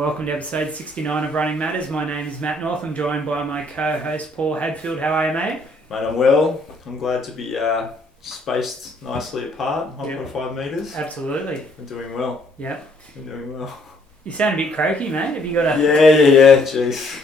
Welcome to episode 69 of Running Matters. My name is Matt North. I'm joined by my co host Paul Hadfield. How are you, mate? Mate, I'm well. I'm glad to be uh, spaced nicely apart, 1.5 metres. Absolutely. We're doing well. Yep. We're doing well. You sound a bit croaky, mate. Have you got a. Yeah, yeah, yeah. Jeez.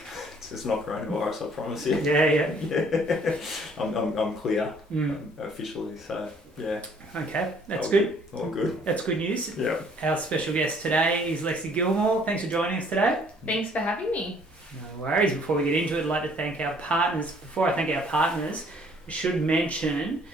It's not coronavirus, I promise you. Yeah, yeah. Yeah. I'm, I'm, I'm clear Mm. officially, so yeah. Okay, that's all good. All good. That's good news. Yeah. Our special guest today is Lexi Gilmore. Thanks for joining us today. Thanks for having me. No worries. Before we get into it, I'd like to thank our partners. Before I thank our partners, I should mention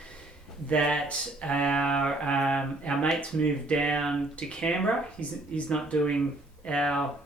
that our um, our mate's moved down to Canberra. He's he's not doing our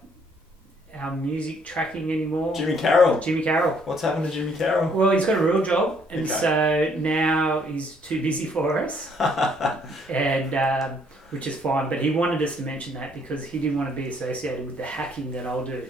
our music tracking anymore. Jimmy Carroll. Jimmy Carroll. What's happened to Jimmy Carroll? Well, he's got a real job, and Okay. so now he's too busy for us, and um, which is fine. But he wanted us to mention that because he didn't want to be associated with the hacking that I'll do.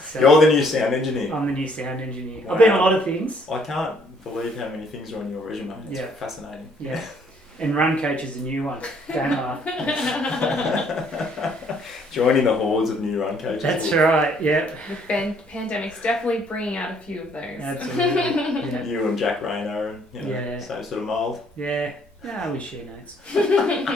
So You're the new sound engineer. I'm the new sound engineer. I've been a lot of things. I can't believe how many things are on your resume. It's Yeah. fascinating. Yeah. And Run Coach is a new one. Don't laugh. Joining the hordes of new run coaches. That's right. Yeah. The pan- pandemic's definitely bringing out a few of those. Absolutely. Yeah. You and Jack Rayner and you know, Yeah. same sort of mould. Yeah. No, we share notes.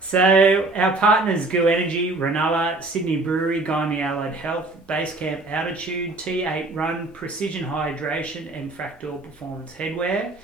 so our partners Goo Energy, Renella, Sydney Brewery, Gymea Allied Health, Basecamp Altitude, T8 Run, Precision Hydration, and Fractal Performance Headwear.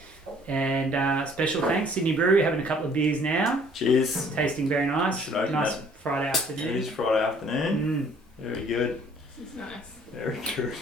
And uh, special thanks, Sydney Brewery, having a couple of beers now, Cheers. tasting very nice. Should open Nice that. Friday afternoon. is Friday afternoon. Mm. Very good. This is nice. Very good.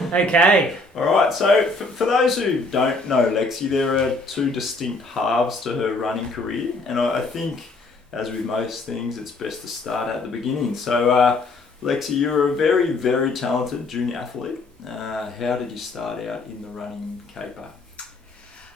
Okay. All right. So for, for those who don't know Lexi, there are two distinct halves to her running career, and I, I think, as with most things, it's best to start at the beginning. So, uh, Lexi, you're a very, very talented junior athlete. Uh, how did you start out in the running caper?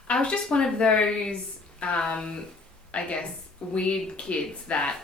I was just one of those, um, I guess, weird kids that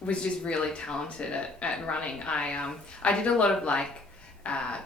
was just really talented at, at running. I um, I did a lot of like uh,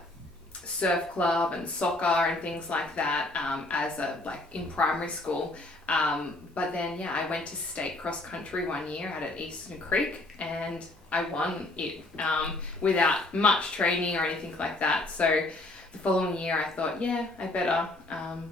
surf club and soccer and things like that um, as a like in primary school. Um, but then yeah, I went to state cross country one year out at Eastern Creek and I won it um, without much training or anything like that. So the following year, I thought, yeah, I better um,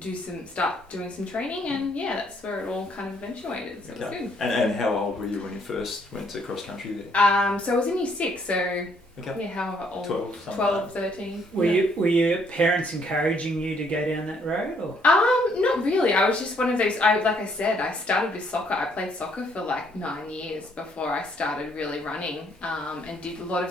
do some start doing some training, and yeah, that's where it all kind of eventuated. So it was good. And, and how old were you when you first went to cross country there? Um, so I was in year six, so Okay. yeah, however old, 12, something 12 13. Were yeah. you were your parents encouraging you to go down that road, or Um, not really. I was just one of those. I like I said, I started with soccer. I played soccer for like nine years before I started really running, um, and did a lot of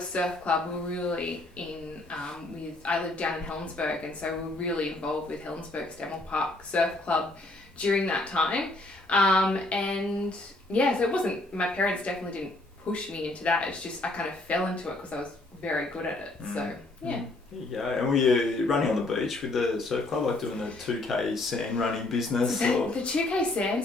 surf club. We were really in um, with. I lived down in Helensburgh, and so we were really involved with Helensburgh Stanwell Park Surf Club during that time. Um, and yeah, so it wasn't. My parents definitely didn't push me into that. It's just I kind of fell into it because I was very good at it. So yeah. There you. And were you running on the beach with the surf club, like doing the 2K sand running business? The, Or? the 2K sand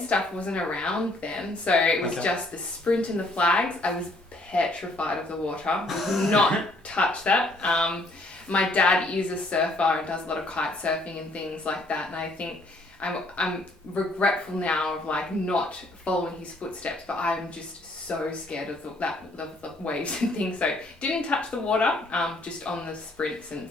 stuff wasn't around then, so it was Okay. just the sprint and the flags. I was petrified of the water. Not touch that. Um, my dad is a surfer and does a lot of kite surfing and things like that, and I think I'm, I'm regretful now of like not following his footsteps, but I'm just so scared of the, that the, the waves and things. So didn't touch the water, um, just on the sprints and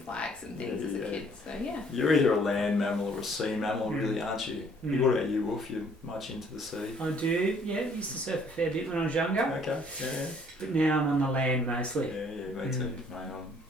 flags and things Yeah, as a yeah. kid. So yeah. You're either a land mammal or a sea mammal, Mm. really, aren't you? Mm. What about you, Wolf? You're much into the sea. I do? Yeah, used to surf a fair bit when I was younger, Okay. Yeah. but now I'm on the land mostly. yeah, yeah, me Mm. too. Mate, I'm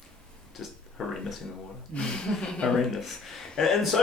just horrendous in the water. horrendous. And, and so,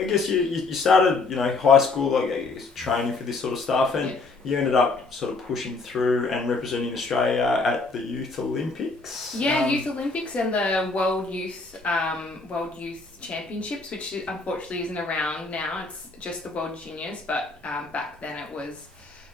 I guess you, you, you started, you know, high school, like training for this sort of stuff, and Yeah. You ended up sort of pushing through and representing Australia at the Youth Olympics. Yeah, Um, Youth Olympics and the World Youth um, World Youth Championships, which unfortunately isn't around now. It's just the World Juniors, but um, back then it was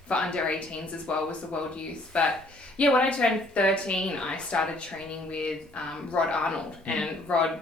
for under 18s as well was the World Youth. But yeah, when I turned 13, I started training with um, Rod Arnold, and Rod.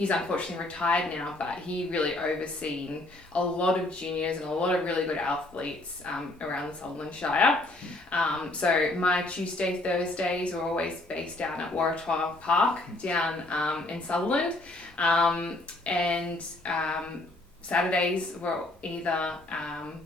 He's unfortunately retired now, but he really overseen a lot of juniors and a lot of really good athletes um, around the Sutherland Shire. Um, so my Tuesday, Thursdays are always based down at Waratah Park down um, in Sutherland. Um, and um, Saturdays were either um,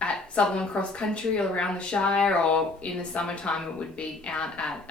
at Sutherland Cross Country or around the Shire, or in the summertime it would be out at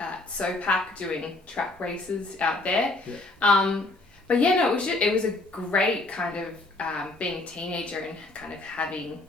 um, SOPAC doing track races out there. Yeah. Um, but yeah, no, it was just, it was a great kind of um, being a teenager and kind of having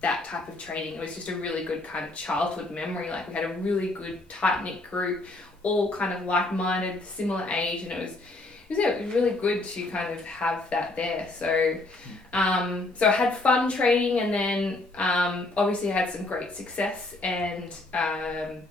that type of training. It was just a really good kind of childhood memory. Like we had a really good tight knit group, all kind of like minded, similar age, and it was it was, it was really good to kind of have that there. So, um, so I had fun training, and then um, obviously I had some great success, and um,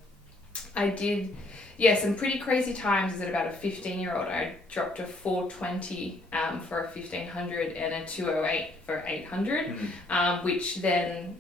I did, yeah, some pretty crazy times. As at about a fifteen year old, I dropped a four twenty um, for a fifteen hundred and a two oh eight for eight hundred, Mm. um, which then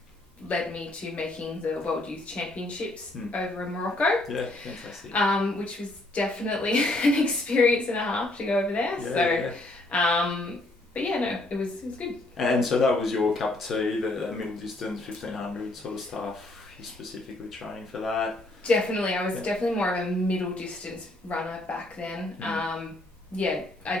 led me to making the World Youth Championships Hmm. over in Morocco Yeah, fantastic. um, which was definitely an experience and a half to go over there. yeah, so, yeah. um, but yeah, no, it was it was good. And so that was your cup of tea, the, the middle distance, 1500 sort of stuff. You specifically training for that. Definitely, I was Yeah. definitely more of a middle distance runner back then. Mhm. Um, yeah, I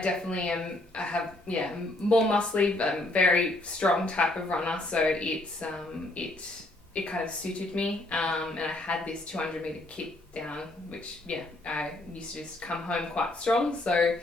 definitely am. I have yeah more muscly, but I'm very strong type of runner. So it's um it it kind of suited me. Um, and I had this 200 meter kick down, which yeah I used to just come home quite strong. So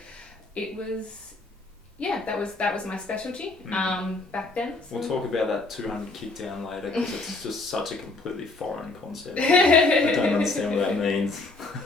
it was yeah that was that was my specialty Mhm. um back then. So. We'll talk about that 200 kick down later because it's just such a completely foreign concept. I don't understand what that means.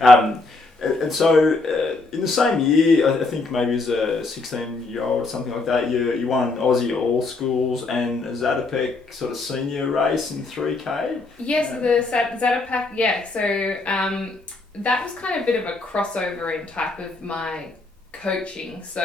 um, and and so, uh, in the same year, I I think maybe as a 16 year old or something like that, you, you won Aussie All Schools and a Zatopek sort of senior race in 3K. Yes, Yeah. the Zat- Zatopek, yeah. So um, that was kind of a bit of a crossover in type of my coaching. So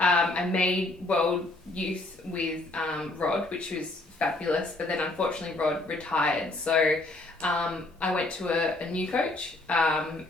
um, I made World Youth with um, Rod, which was fabulous, but then unfortunately Rod retired. So um, I went to a, a new coach um,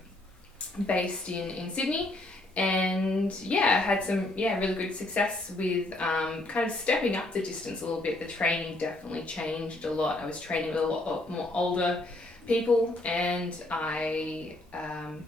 based in, in Sydney. And yeah, had some yeah really good success with um, kind of stepping up the distance a little bit. The training definitely changed a lot. I was training with a lot more older people, and I um,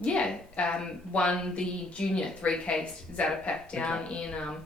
yeah um, won the junior three K Zatopek down in um,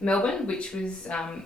Melbourne, which was um,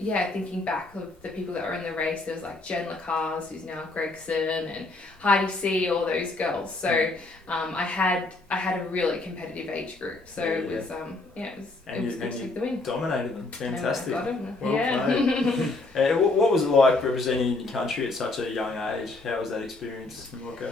yeah thinking back of the people that were in the race. There was like Jen LaCaze, who's now Gregson, and Heidi See All those girls. So um, I had I had a really competitive age group. So it Yeah. was um, yeah it was And it you- good and to take the win. Dominated them. Fantastic. And I got 'em. Well yeah. Uh, what, what was it like representing your country at such a young age? How was that experience in Morocco?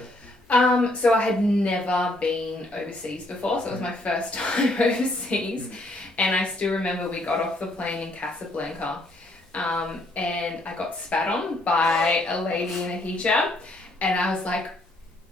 Um, so I had never been overseas before, so it was my first time overseas, and I still remember we got off the plane in Casablanca, um, and I got spat on by a lady in a hijab, and I was like,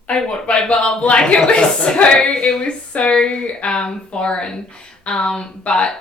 I want my mum. Like it was so, it was so um, foreign, um, but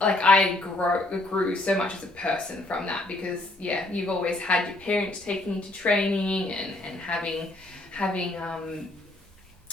like I grow, grew so much as a person from that because yeah, you've always had your parents taking you to training and, and having having um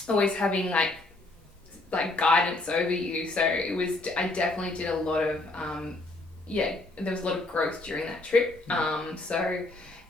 always having like like guidance over you. So it was i definitely did a lot of um yeah there was a lot of growth during that trip. Um so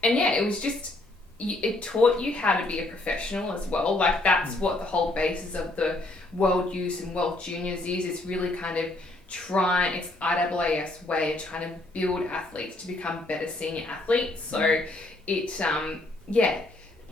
and yeah it was just it taught you how to be a professional as well. Like that's what the whole basis of the world youth and world juniors is. It's really kind of trying it's IAAF's way of trying to build athletes to become better senior athletes. So it um yeah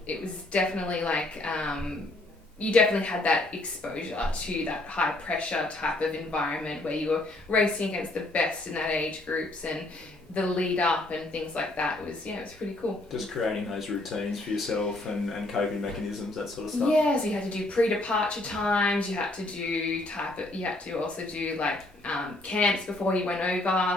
it was definitely like um, you definitely had that exposure to that high pressure type of environment where you were racing against the best in that age groups and the lead up and things like that was yeah it was pretty cool Just creating those routines for yourself and, and coping mechanisms, that sort of stuff. yeah so you had to do pre-departure times you had to do type of, you had to also do like um, camps before you went over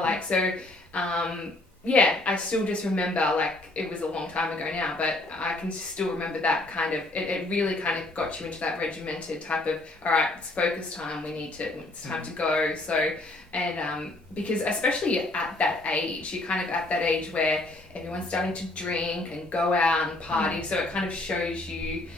like so um, yeah i still just remember like it was a long time ago now but i can still remember that kind of it, it really kind of got you into that regimented type of all right it's focus time we need to it's time to mm. go. So and um, because especially at that age you're kind of at that age where everyone's starting to drink and go out and party mm. so it kind of shows you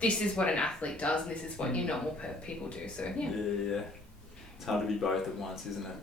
this is what an athlete does and this is what your mm. normal per- people do so yeah Yeah, yeah. It's hard to be both at once, isn't it?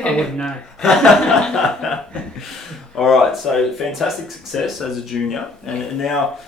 I wouldn't know. All right, so fantastic success as a junior, and, now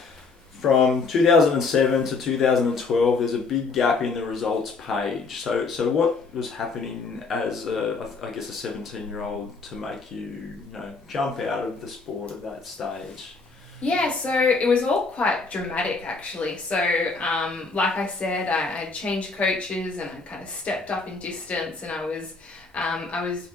from 2007 to 2012, there's a big gap in the results page. So, so what was happening as a, I guess, a 17 year old to make you, you know, jump out of the sport at that stage? Yeah, so it was all quite dramatic actually. So, um, like I said, I, I changed coaches and I kind of stepped up in distance, and I was, um, I was,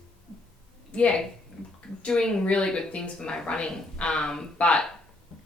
yeah, doing really good things for my running. Um, but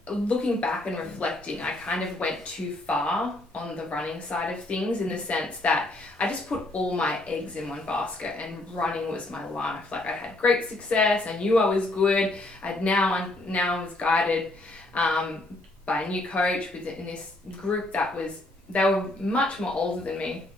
looking back and reflecting, I kind of went too far on the running side of things in the sense that I just put all my eggs in one basket and running was my life. Like I had great success, I knew I was good. I'd now now I was guided um, by a new coach within this group that was they were much more older than me.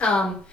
Um,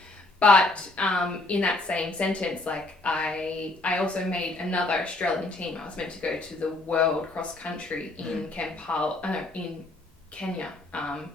but um, in that same sentence, like I, I also made another Australian team. I was meant to go to the World Cross Country in Mm. Kampala, uh, in Kenya, um,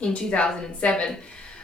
in two thousand and seven.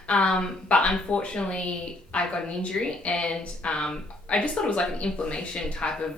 Um, but unfortunately, I got an injury, and um, I just thought it was like an inflammation type of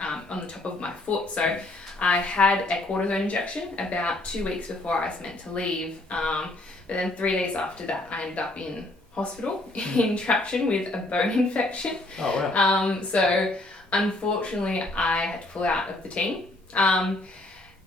um, on the top of my foot. So I had a cortisone injection about two weeks before I was meant to leave. Um, but then three days after that, I ended up in hospital in traction with a bone infection. Oh wow. Um, so unfortunately, I had to pull out of the team. Um,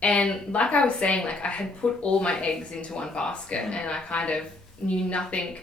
and like I was saying, like I had put all my eggs into one basket, Mm. and I kind of knew nothing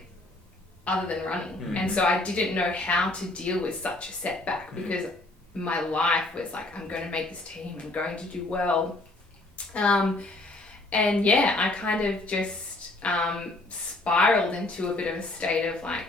other than running. Mm. And so I didn't know how to deal with such a setback Mm. because my life was like, I'm going to make this team, I'm going to do well. Um, and yeah, I kind of just um, spiraled into a bit of a state of like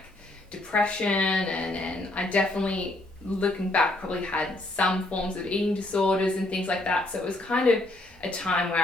depression, and, and I definitely, looking back, probably had some forms of eating disorders and things like that. So it was kind of a time where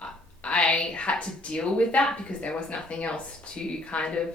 I, I had to deal with that because there was nothing else to kind of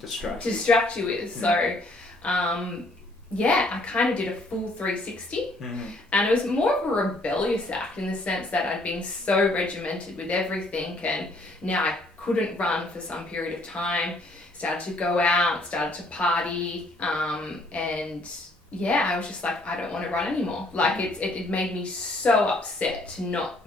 Distracted. distract you with. So, um, yeah, I kind of did a full 360 Mhm. and it was more of a rebellious act in the sense that I'd been so regimented with everything and now I couldn't run for some period of time. Started to go out, started to party, um, and yeah, I was just like, I don't want to run anymore. Like it's it, it made me so upset to not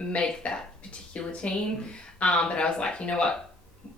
make that particular team. Um, I was like, you know what,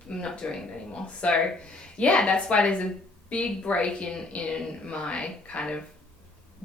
I'm not doing it anymore. So yeah, that's why there's a big break in in my kind of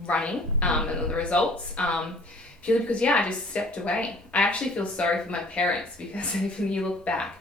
running um, and the results. Um, purely because yeah, I just stepped away. I actually feel sorry for my parents because if you look back,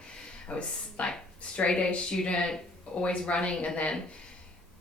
I was like straight A student, always running, and then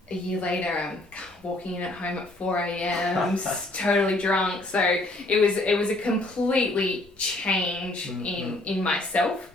a year later I'm walking in at home at 4 a.m. totally drunk. So it was it was a completely change in in myself.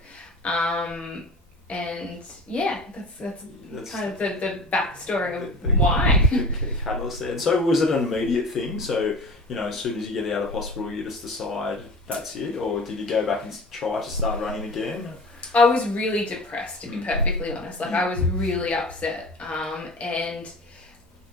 Um, and yeah, that's that's That's kind of the, the backstory of The- the- why. the catalyst there. And so was it an immediate thing? So, you know, as soon as you get out of hospital, you just decide that's it? Or did you go back and try to start running again? I was really depressed, to be Mm. perfectly honest. Like Mm. I was really upset, um, and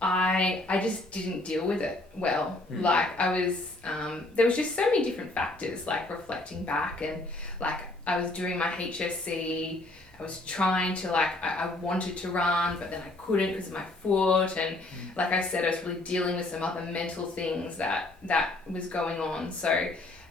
I I just didn't deal with it well. Mm. Like I was, um, there was just so many different factors. Like reflecting back, and like I was doing my HSC. I was trying to like I, I wanted to run, but then I couldn't because of my foot, and like I said, I was really dealing with some other mental things that that was going on. So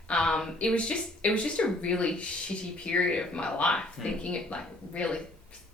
um, it was just it was just a really shitty period of my life Mm. thinking it like really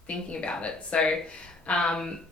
thinking about it. So um,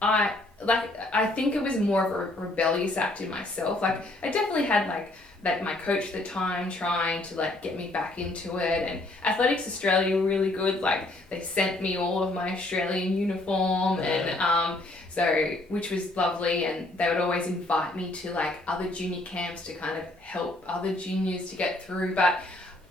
I like I think it was more of a rebellious act in myself. Like I definitely had like that my coach at the time trying to like get me back into it. And Athletics Australia were really good. Like they sent me all of my Australian uniform and um, so which was lovely and they would always invite me to like other junior camps to kind of help other juniors to get through. But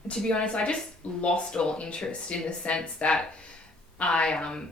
to be honest I just lost all interest in the sense that I um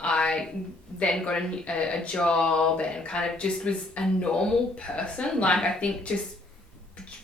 I then got a, a, job and kind of just was a normal person. Like I think just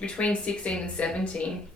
between 16 and 17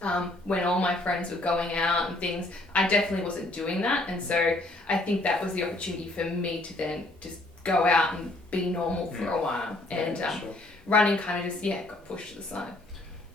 um, when all my friends were going out and things I definitely wasn't doing that and so I think that was the opportunity for me to then just go out and be normal for a while and Yeah, um, sure. running kind of just yeah got pushed to the side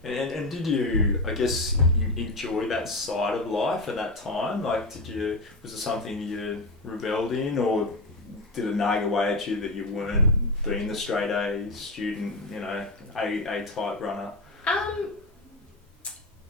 And, and did you, I guess, en- enjoy that side of life at that time? Like, did you, was it something you rebelled in, or did it nag away at you that you weren't being the straight A student, you know, A, A type runner? Um,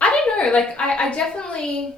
I don't know. Like, I, I definitely,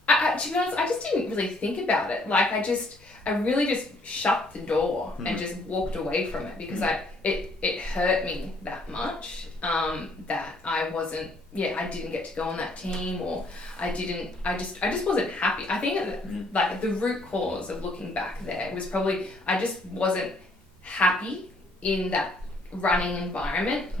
I, I, to be honest, I just didn't really think about it. Like I just, I really just shut the door and Mm. just walked away from it because I it it hurt me that much um, that I wasn't. Yeah, I didn't get to go on that team, or I didn't. I just I just wasn't happy. I think Mm. like the root cause of looking back there was probably I just wasn't happy in that running environment.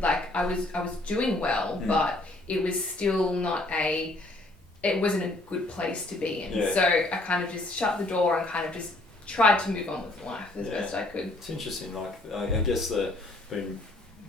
Like I was I was doing well, Mm. but it was still not a it wasn't a good place to be in. Yeah. So I kind of just shut the door and kind of just tried to move on with life as Yeah. best I could. It's interesting. Like I, I guess the being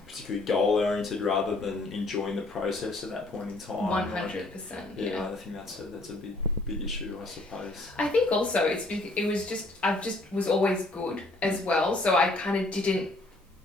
particularly goal oriented rather than enjoying the process at that point in time. Hundred percent. Yeah, Yeah. I think that's a that's a big big issue, I suppose. I think also it's it was just I just was always good as well. So I kind of didn't.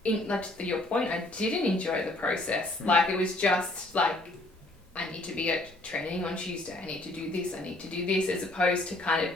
In, like to your point, I didn't enjoy the process. Mm. Like it was just like I need to be at training on Tuesday. I need to do this. I need to do this, as opposed to kind of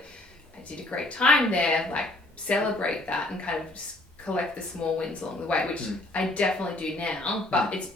I did a great time there. Like celebrate that and kind of just collect the small wins along the way, which Mm. I definitely do now. But it's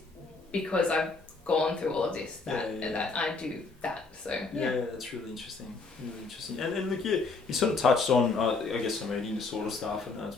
because I've gone through all of this that Yeah, yeah, yeah. that I do that. So Yeah, that's really interesting. Really interesting. And, and look, you, you sort of touched on, uh, I guess, some eating disorder stuff, and that's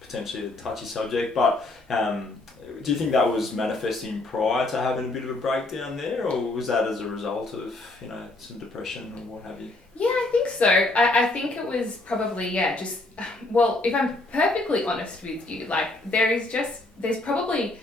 potentially a touchy subject. But um, do you think that was manifesting prior to having a bit of a breakdown there, or was that as a result of you know some depression or what have you? Yeah, I think so. I, I think it was probably, yeah, just, well, if I'm perfectly honest with you, like, there is just, there's probably,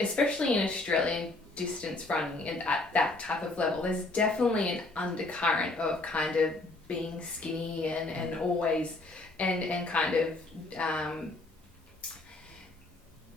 especially in Australian distance running and at that type of level, there's definitely an undercurrent of kind of being skinny and, and always, and, and kind of, um,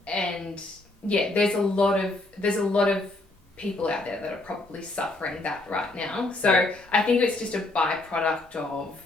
and yeah, there's a lot of, there's a lot of people out there that are probably suffering that right now. So. I think it's just a byproduct of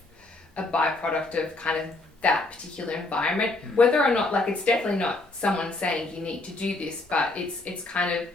a byproduct of kind of that particular environment. Mm. Whether or not like it's definitely not someone saying you need to do this, but it's it's kind of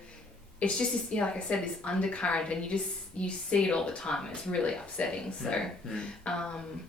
it's just this, you know, like I said, this undercurrent, and you just you see it all the time. It's really upsetting. So Mm. um,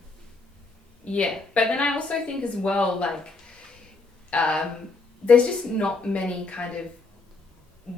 yeah, but then I also think as well, like, um, there's just not many kind of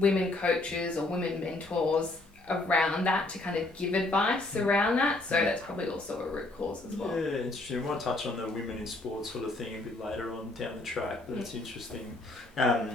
women coaches or women mentors around that to kind of give advice around that. So that's probably also a root cause as well. Yeah, interesting. We might touch on the women in sports sort of thing a bit later on down the track, but it's interesting. Um,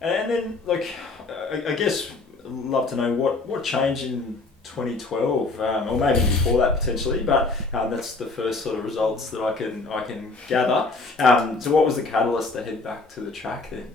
and then, like, I, I guess I'd love to know what, what change in 2012, um, or maybe before that potentially, but um, that's the first sort of results that I can I can gather. Um, so, what was the catalyst to head back to the track then?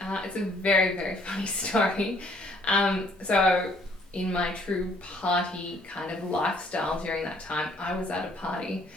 Uh, it's a very, very funny story. Um, so, in my true party kind of lifestyle during that time, I was at a party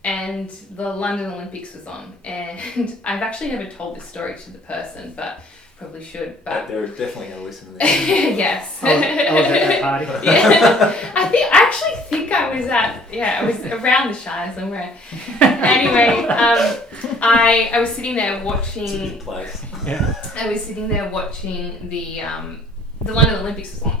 and the London Olympics was on. And I've actually never told this story to the person, but probably should. But They're definitely going to listen to this. yes. I was, I was at that party. yeah, I think I actually think I was at yeah, I was around the Shire somewhere. anyway, um, I I was sitting there It's a watching. big place. Yeah. I was sitting there watching the um, the London Olympics was on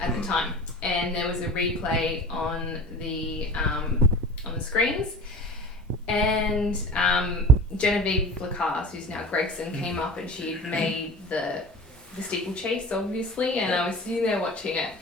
at the time, and there was a replay on the um, on the screens, and um, Genevieve LaCaze, who's now Gregson, came up and she had made the the steeplechase, obviously, and I was sitting there watching it,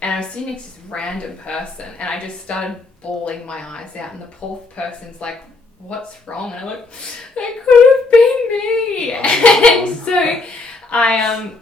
and I was sitting next to this random person, and I just started bawling my eyes out, and the poor person's like. What's wrong? And I'm like, that could have been me. and so I um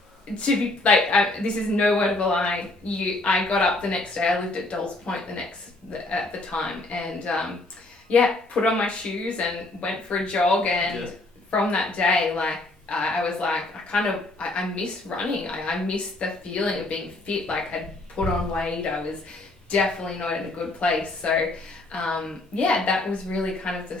to be like I, this is no word of a lie. You I got up the next day. I lived at Dolls Point the next the, at the time, and um, yeah, put on my shoes and went for a jog. And Yeah. from that day, like I, I was like I kind of I, I missed running. I, I missed the feeling of being fit. Like I'd put on weight. I was definitely not in a good place. So um, yeah, that was really kind of the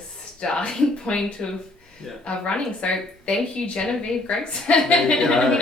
starting point of Yeah. of running. So thank you, Genevieve Gregson. There you go.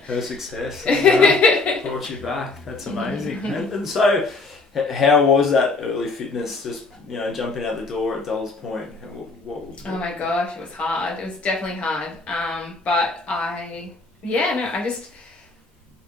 Her success uh, brought you back. That's amazing. And, and so, how was that early fitness? Just you know, jumping out the door at Dolls Point. What, what, oh my gosh, it was hard. It was definitely hard. Um, but I, yeah, no, I just,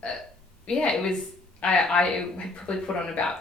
uh, yeah, it was. I I had probably put on about.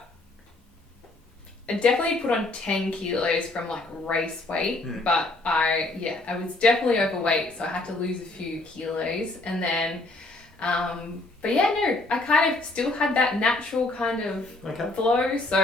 I definitely put on 10 kilos from like race weight, Hmm. but I, yeah, I was definitely overweight, so I had to lose a few kilos. And then Um, but yeah, no, I kind of still had that natural kind of Okay. flow. So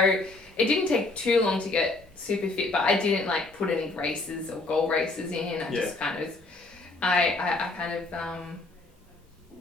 it didn't take too long to get super fit, but I didn't like put any races or goal races in. I Yeah. just kind of, I, I, I kind of um,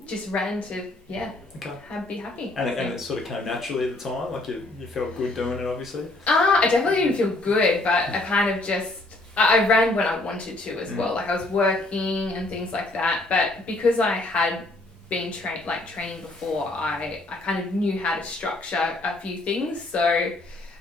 just ran to yeah, Okay. have, be happy. And So- and it sort of came naturally at the time. Like you, you felt good doing it, obviously. Uh, I definitely didn't feel good, but I kind of just I, I ran when I wanted to as Mm. well. Like I was working and things like that. But because I had been trained like training before, I I kind of knew how to structure a few things. So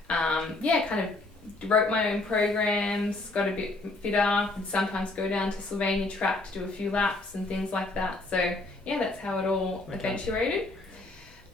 um, yeah, kind of wrote my own programs, got a bit fitter, and sometimes go down to Sylvania track to do a few laps and things like that. So yeah, that's how it all Okay. eventuated.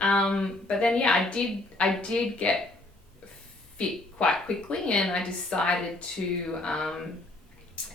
Um, but then yeah, I did I did get fit quite quickly, and I decided to um,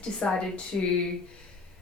decided to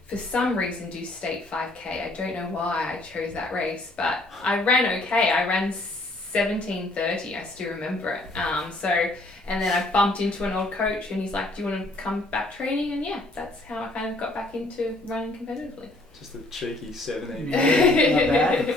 for some reason do state 5k. I don't know why I chose that race, but I ran okay. I ran 1730. I still remember it. Um, so and then I bumped into an old coach, and he's like, "Do you want to come back training?" And yeah, that's how I kind of got back into running competitively. Just a cheeky 17. Yeah,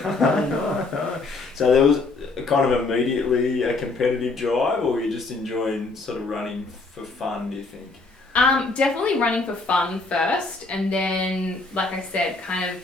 not so there was a kind of immediately a competitive drive, or were you just enjoying sort of running for fun? Do you think? Um, definitely running for fun first, and then, like I said, kind of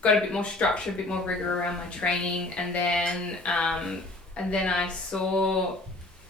got a bit more structure, a bit more rigor around my training, and then, um, and then I saw,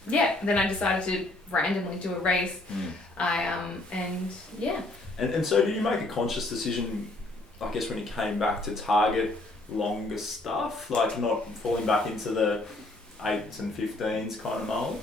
yeah, then I decided to randomly do a race. I um, and yeah, And, and so did you make a conscious decision, I guess, when you came back to target longer stuff, like not falling back into the eights and fifteens kind of mold?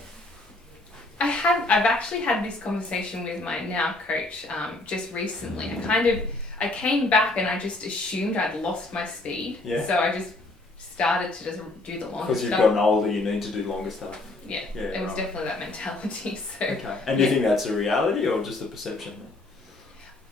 I have. I've actually had this conversation with my now coach um, just recently. I kind of, I came back and I just assumed I'd lost my speed. Yeah. So I just started to just do the longer stuff. Because you've gotten older, you need to do longer stuff. Yeah, Yeah, it was right. definitely that mentality. So Okay. And do you Yeah. think that's a reality or just a perception?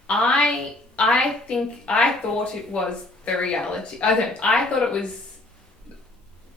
I I think I thought it was the reality. I don't. I thought it was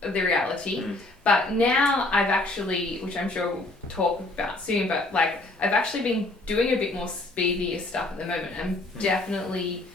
the reality, Mm. But now I've actually, which I'm sure we'll talk about soon, but like I've actually been doing a bit more speedier stuff at the moment. I'm definitely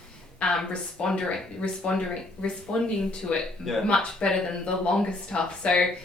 um, responding, responding, responding to it Yeah. much better than the longer stuff. So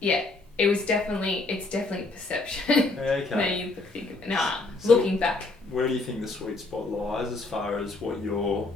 yeah, it was definitely it's definitely perception. Okay. now you think of it. Nah, So- looking back. Where do you think the sweet spot lies as far as what you're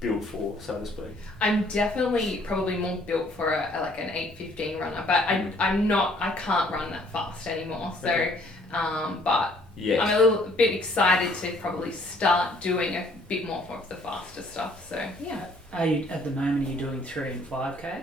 built for, so to speak? I'm definitely probably more built for a, a- like an eight fifteen runner, but I I'm not I can't run that fast anymore. So, Okay. um, but Yes. I'm a little bit excited to probably start doing a bit more of the faster stuff. So yeah. Are you at the moment? Are you doing three and five k?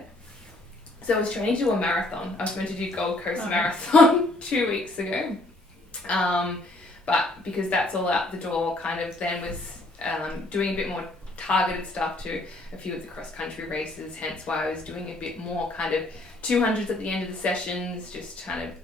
So I was training to do a marathon. I was meant to do Gold Coast Oh. Marathon two weeks ago, um, but because that's all out the door, kind of then was um, doing a bit more targeted stuff to a few of the cross country races. Hence why I was doing a bit more kind of two hundreds at the end of the sessions, just trying to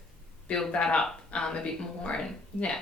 build that up um, a bit more and yeah,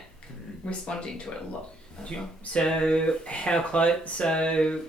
responding to it a lot. you- So how close? So,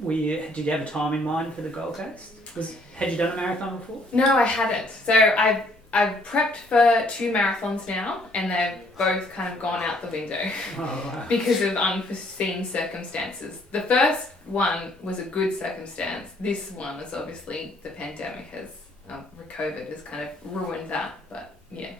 were you, did you have a time in mind for the Gold Coast? Was had you done a marathon before? No, I hadn't. So I've I've prepped for two marathons now, and they've both kind of gone out the window. Oh, wow. because of unforeseen circumstances. The first one was a good circumstance. This one is obviously the pandemic has, um, COVID has kind of ruined that. But yeah,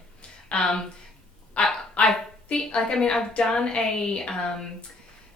um, I I think like I mean I've done a um,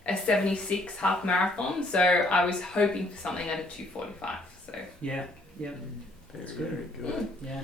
a seventy six half marathon, so I was hoping for something at a two forty five. So Yeah, yeah, Very, That's good. very good. yeah.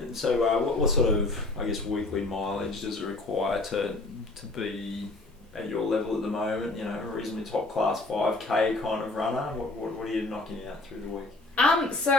And so, uh, what, what sort of, I guess, weekly mileage does it require to to be at your level at the moment? You know, a reasonably top class five k kind of runner. What, what, what are you knocking out through the week? Um, so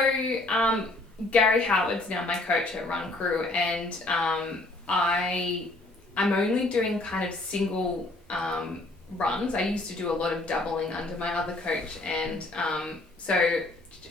um, Gary Howard's now my coach at Run Crew, and um, I I'm only doing kind of single um, runs. I used to do a lot of doubling under my other coach, and um, so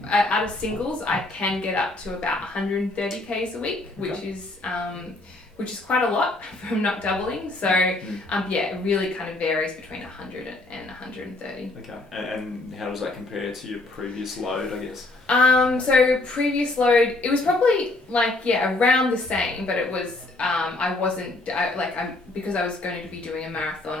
out of singles, I can get up to about 130 k's a week, which Okay. is um, which is quite a lot from not doubling. So Mm. um, yeah, it really kind of varies between 100 and 130. Okay. And, and how does that compare to your previous load? I guess. Um, so previous load, it was probably like yeah around the same, but it was um, I wasn't I, like I'm because I was going to be doing a marathon.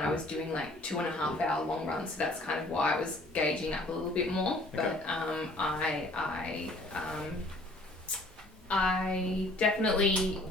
I was doing like two and a half hour long runs, so that's kind of why I was gauging up a little bit more. Okay. But um, I I um, I definitely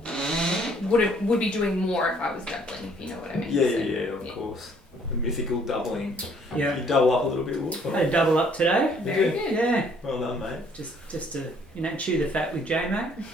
would have would be doing more if I was doubling, if you know what I mean. Yeah, So, yeah, yeah. Of yeah. course. The mythical doubling. Yeah. You double up a little bit, Wolf. I double up today. Very good. Yeah. Well done, mate. Just just to you know chew the fat with J Mac.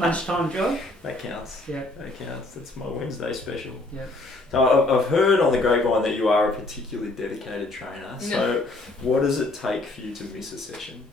Lunchtime jog. That counts. Yeah. That counts. That's my Wednesday special. Yep. So I've, I've heard on the grapevine that you are a particularly dedicated trainer. So what does it take for you to miss a session?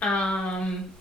Um,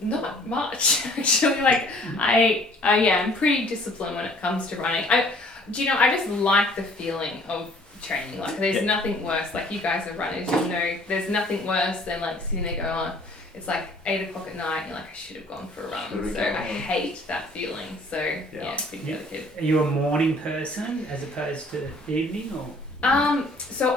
not much actually. Like I, I yeah, I'm pretty disciplined when it comes to running. I, do you know, I just like the feeling of training. Like there's Yeah. nothing worse. Like you guys are runners, you know, there's nothing worse than like sitting there going, it's like eight o'clock at night. You're like, I should have gone for a run. Should've So I hate that feeling. So Yeah. yeah big yeah. Are you a morning person as opposed to evening or? Um, so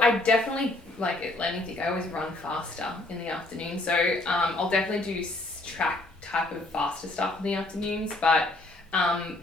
I definitely like it. Let me think. I always run faster in the afternoon. So um, I'll definitely do s- track type of faster stuff in the afternoons. But um,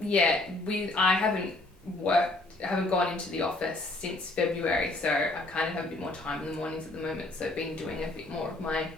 yeah, we I haven't worked, I haven't gone into the office since February. So I kind of have a bit more time in the mornings at the moment. So I've been doing a bit more of my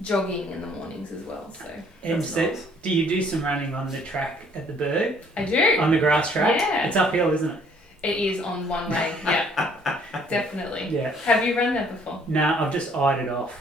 jogging in the mornings as well. So And That's so, nice. do you do some running on the track at the Berg I do. on the grass track? Yeah. It's uphill, isn't it? It is on one way. Yeah, definitely. Yeah. Have you run that before? No, I've just eyed it off.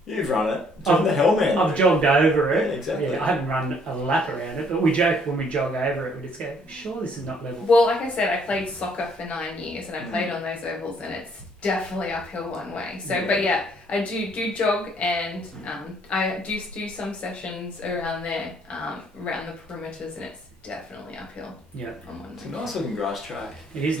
You've run it. I've- the helmet. I've jogged over Yeah, it. exactly. Yeah, I haven't run a lap around it, but we joke when we jog over it, we just go, sure, this is not level. Well, like I said, I played soccer for nine years and I Mm. played on those ovals, and it's definitely uphill one way. So, Yeah. but yeah, I do do jog, and um, I do do some sessions around there, um, around the perimeters, and it's definitely uphill Yeah, on one It's a nice looking grass track. it is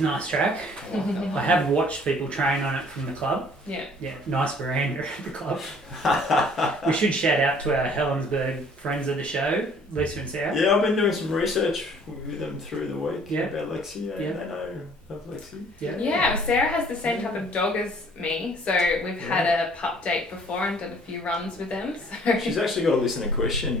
nice track. I like that. I have watched people train on it from the club. Yeah. Yeah, nice veranda at the club. we should shout out to our Helensburgh friends of the show, Lisa and Sarah. Yeah, I've been doing some research with them through the week Yeah. about Lexi, and Yeah. they know of Lexi. Yeah. Yeah, well, Sarah has the same type of dog as me, so we've had a pup date before and done a few runs with them. So She's actually got a listener question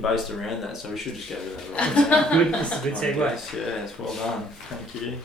based around that, so we should just go to that right now. Good, this is a good I segue. guess, Yes, well done. Thank you.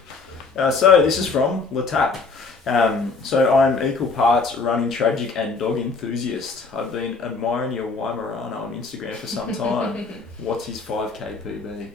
Uh, so this is from Latap. Um, so I'm equal parts running tragic and dog enthusiast. I've been admiring your Weimaraner on Instagram for some time. What's his 5k PB?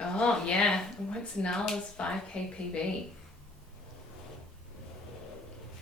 oh yeah, what's Nala's five k PB?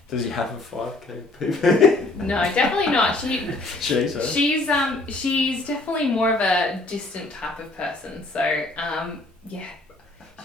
Does he have a 5k PB? No, definitely not. She Jesus. She's um she's definitely more of a distant type of person. So um yeah,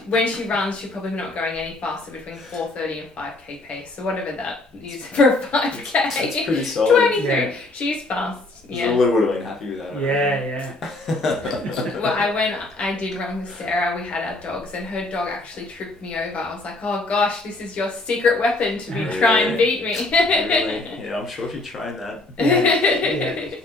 when she runs, she's probably not going any faster between four thirty and five k pace. So whatever that is for a five That's k. pretty solid. Twenty three. Yeah. She's fast. Yeah. Yeah. would have been happy with that. I Yeah, reckon. yeah. Well, I when I did run with Sarah, we had our dogs, and her dog actually tripped me over. I was like, "Oh gosh, this is your secret weapon to be try and beat me." really? Yeah, I'm sure she trained that. Yeah.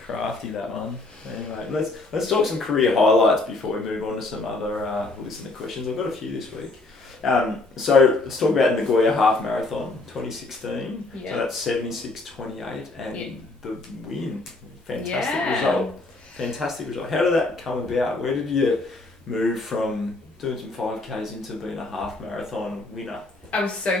Crafty that one. Anyway, let's let's talk some career highlights before we move on to some other uh, listener questions. I've got a few this week. Um, so let's talk about Nagoya Half Marathon 2016. Yeah. So that's 76.28 and Yeah. the win. Fantastic Yeah. result. Fantastic result. How did that come about? Where did you move from doing some 5Ks into being a half marathon winner? I was so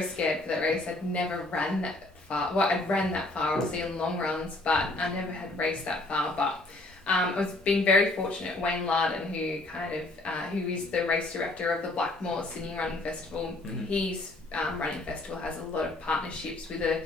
scared for that race. I'd never ran that far. Well, I'd ran that far, obviously, in long runs, but I never had raced that far. But um, I was being very fortunate. Wayne Larden, who kind of uh, who is the race director of the Blackmores Sydney Running Festival, Mhm. his um, running festival has a lot of partnerships with the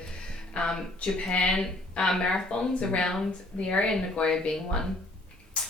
um, Japan uh, marathons around the area, Nagoya being one.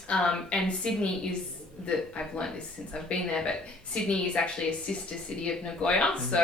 Um, and Sydney is the I've learned this since I've been there, but Sydney is actually a sister city of Nagoya, Mhm. so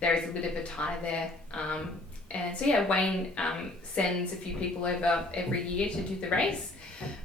there is a bit of a tie there. Um, and so yeah, Wayne um, sends a few people over every year to do the race,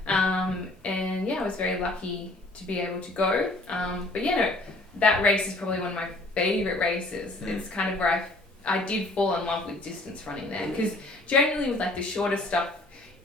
um, and yeah, I was very lucky to be able to go. Um, but yeah, no, that race is probably one of my favorite races. Mm. It's kind of where I I did fall in love with distance running there because generally with like the shorter stuff,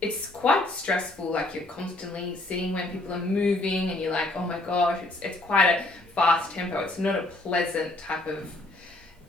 it's quite stressful. Like you're constantly seeing when people are moving, and you're like, oh my gosh, it's it's quite a fast tempo. It's not a pleasant type of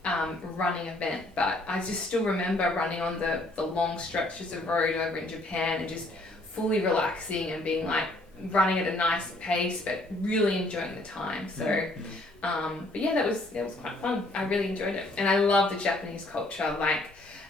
um, running event. But I just still remember running on the the long stretches of road over in Japan and just fully relaxing and being like running at a nice pace, but really enjoying the time. So. Mm. Um, but yeah, that was that was quite fun. I really enjoyed it, and I love the Japanese culture. Like,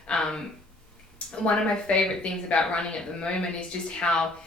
um, one of my favorite things about running at the moment is just how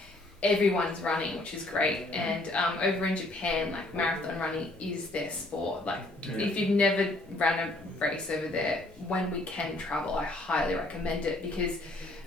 everyone's running, which is great. And um, over in Japan, like marathon running is their sport. Like, Yeah. if you've never run a race over there, when we can travel, I highly recommend it because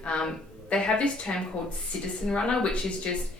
um, they have this term called citizen runner, which is just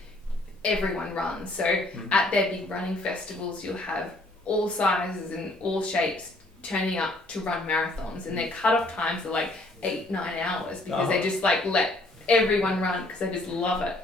everyone runs. So at their big running festivals, you'll have all sizes and all shapes turning up to run marathons, and their cut-off times are like eight, nine hours because they Oh. just like let everyone run because they just love it.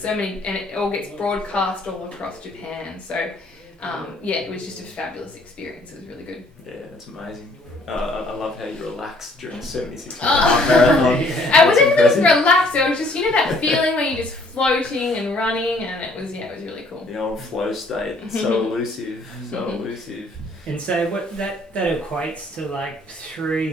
So many, and it all gets broadcast all across Japan. So um, yeah, it was just a fabulous experience. It was really good. Yeah, that's amazing. Uh, I I love how you relaxed during the 76 Oh. half marathon. I wasn't really relaxed. It was just you know that feeling where you're just floating and running, and it was yeah, it was really cool. The old flow state, so elusive, so elusive. And so what that that equates to like three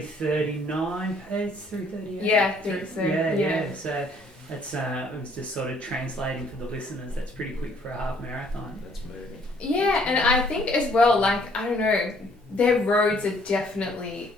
thirty nine pace, three thirty eight. Yeah, I think so. yeah, yeah. yeah. So that's uh, it was just sort of translating for the listeners. That's pretty quick for a half marathon. That's moving. Yeah, and I think as well, like, I don't know, their roads are definitely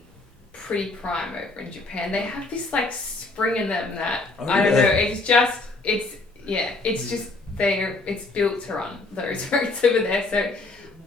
pretty prime over in Japan. They have this, like, spring in them that, Oh, I don't yeah. know, it's just, it's, yeah, it's just, they're, it's built to run those roads over there. So,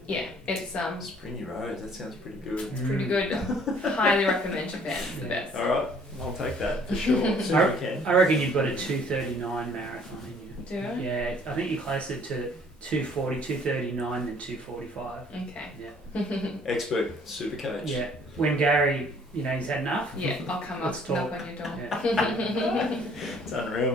yeah, it's, um, Springy roads, that sounds pretty good. it's pretty good. Highly recommend Japan. It's the best. Alright, I'll take that for sure. As soon can. I reckon you've got a two thirty nine marathon in you. Do you. it? Yeah, I think you're closer to 240, 239 than two forty five. Okay. Yeah. Expert super coach. Yeah. When Gary, you know, he's had enough. Yeah, I'll come up, Let's knock talk. on your door. Yeah. It's unreal,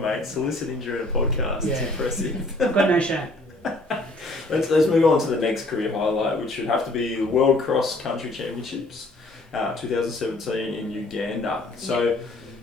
mate. Soliciting during a podcast. Yeah. It's impressive. I've got no shame. Let's, let's move on to the next career highlight, which should have to be the World Cross Country Championships uh, 2017 in Uganda. So,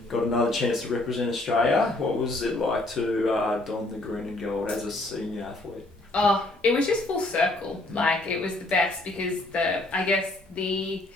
got another chance to represent Australia. What was it like to uh, don the green and gold as a senior athlete? Oh, it was just full circle. Like it was the best because the I guess the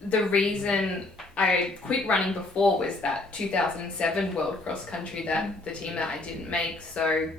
the reason I quit running before was that 2007 World Cross Country that the team that I didn't make. So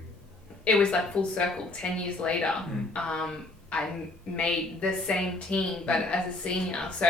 it was like full circle. Ten years later, Mm. um, I made the same team, but as a senior. So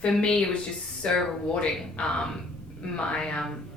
for me, it was just so rewarding. Um, my um,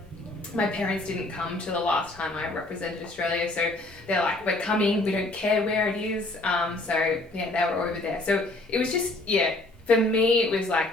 my parents didn't come to the last time I represented Australia, so they're like, "We're coming. We don't care where it is." Um, so yeah, they were over there. So it was just yeah. For me, it was like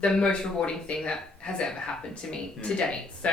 the most rewarding thing that has ever happened to me to Mm. date. So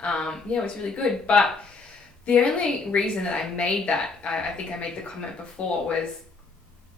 um, yeah, it was really good. But the only reason that I made that, I, I think I made the comment before, was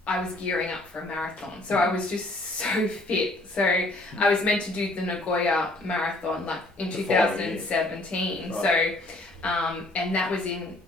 I was gearing up for a marathon. So I was just so fit. So I was meant to do the Nagoya marathon like in The 2017. Right. So, um, and that was in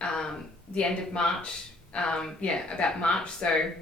um, the end of March. Um, yeah, about March. So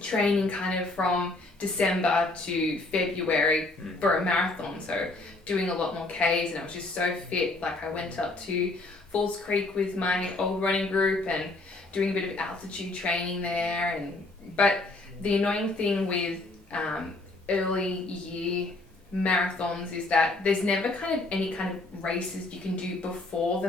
training kind of from December to February Mm. for a marathon. So doing a lot more Ks and I was just so fit. Like I went up to Falls Creek with my old running group and doing a bit of altitude training there. And but the annoying thing with um, early year marathons is that there's never kind of any kind of races you can do before the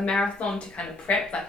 marathon to kind of prep. Like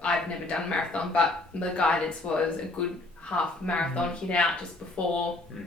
I've never done a marathon, but the guidance was a good half marathon hit out just before, Mm.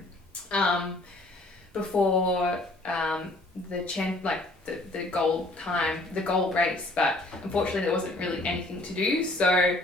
um, before um, the champ like the, the goal time, the goal race. But unfortunately, there wasn't really anything to do, so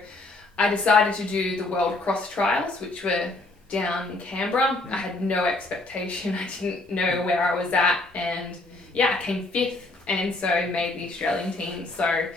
I decided to do the World Cross Trials, which were down in Canberra. I had no expectation. I didn't know where I was at, and yeah, I came fifth, and so made the Australian team. So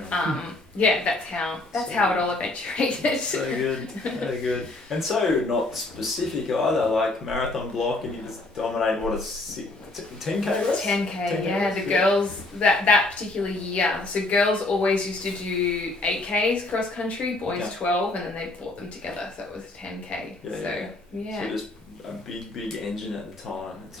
um, yeah, that's how that's how it all eventuated. So good, so good. And so not specific either, like marathon block and you just dominate what a si- t- 10k race? 10k, 10K yeah. race, The yeah. girls that that particular year. So girls always used to do 8ks cross country, boys Yeah. 12, and then they brought them together, so it was 10k. Yeah, so yeah. yeah. So just a big, big engine at the time. It's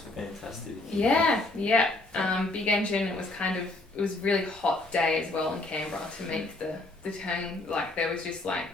fantastic. Yeah, yeah. Um, big engine. It was kind of it was a really hot day as well in Canberra to make the the turn. Like there was just like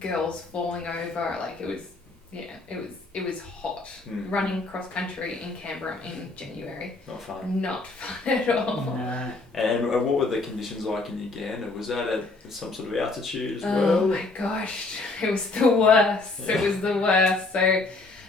girls falling over. Like it was yeah, it was it was hot. Mm. Running cross country in Canberra in January, Not fun. not fun at all. No. And what were the conditions like in Uganda? Was that at some sort of altitude as Oh well? Oh my gosh, it was the worst. It was the worst. So,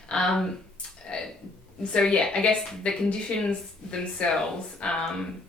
um, uh, so yeah, I guess the conditions themselves um,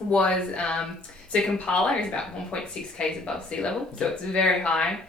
was um, so Kampala is about 1.6 k's above sea level, so it's very high,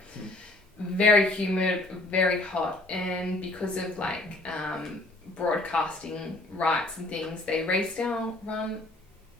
very humid, very hot, and because of like um, broadcasting rights and things, they raced our run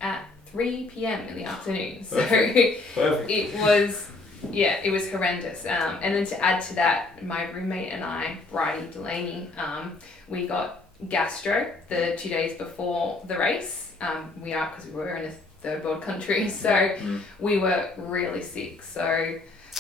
at 3 p.m. in the afternoon. So. Perfect. It was, yeah, it was horrendous. Um, and then to add to that, my roommate and I, Bridie Delaney, um, we got gastro the two days before the race. Um, we are because we were in a third world country, so Mm. we were really sick. So,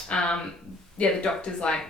um, yeah, the doctor's like,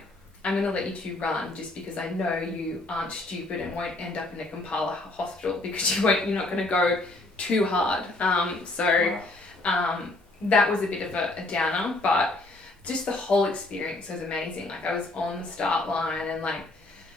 I'm going to let you two run just because I know you aren't stupid and won't end up in a Kampala hospital because you won't, you're not going to go too hard. Um, so, um, that was a bit of a, a downer, but just the whole experience was amazing. Like I was on the start line and like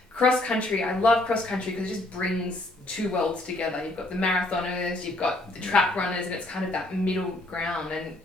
cross country. I love cross country because it just brings two worlds together. You've got the marathoners, you've got the track runners, and it's kind of that middle ground. And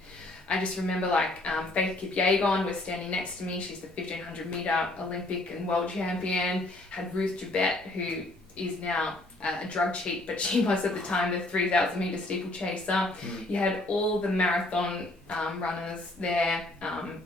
I just remember like um, Faith Kipyegon was standing next to me. She's the 1500 meter Olympic and world champion. Had Ruth Jebet, who is now uh, a drug cheat, but she was at the time the 3000 meter steeplechaser. Mm. You had all the marathon um, runners there. Um,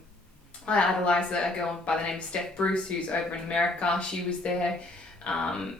I idolise a girl by the name of Steph Bruce, who's over in America. She was there. Um,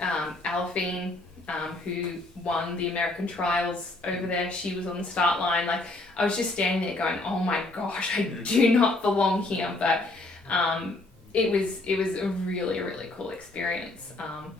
um, Aliphine, um, who won the American trials over there, she was on the start line. Like I was just standing there going, "Oh my gosh, I do not belong here." But um, it was it was a really really cool experience. Um,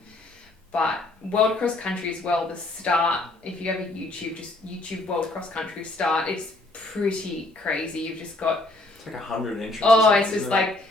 but World Cross Country as well, the start, if you ever YouTube, just YouTube World Cross Country start, it's pretty crazy. You've just got, It's like a hundred entries. oh, it's just like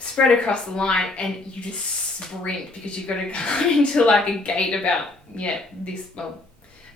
spread across the line and you just sprint because you've got to go into like a gate about, yeah, this, well,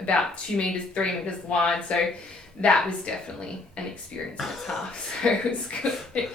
about two meters, three meters wide. So that was definitely an experience in its half. So it was good.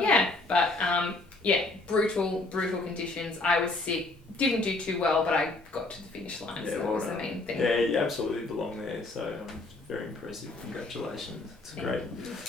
yeah, but um, yeah, brutal, brutal conditions. I was sick, didn't do too well, but I got to the finish line, Yeah, so that well was the main thing. Yeah, you absolutely belong there. So um, very impressive. Congratulations. It's great.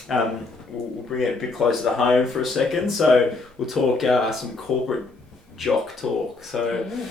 Um, we'll, we'll bring it a bit closer to home for a second. So we'll talk uh, some corporate jock talk. So Mm.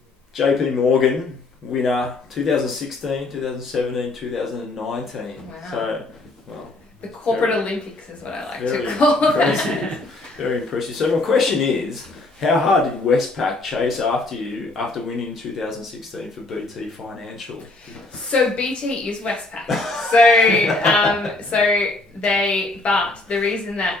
JP Morgan winner 2016, 2017, 2019. Wow. So well, The corporate Olympics is what I like to call it. very impressive. So my question is. How hard did Westpac chase after you after winning 2016 for BT Financial? So BT is Westpac. So um, so they but the reason that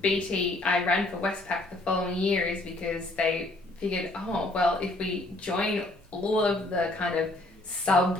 BT I ran for Westpac the following year is because they figured oh well if we join all of the kind of sub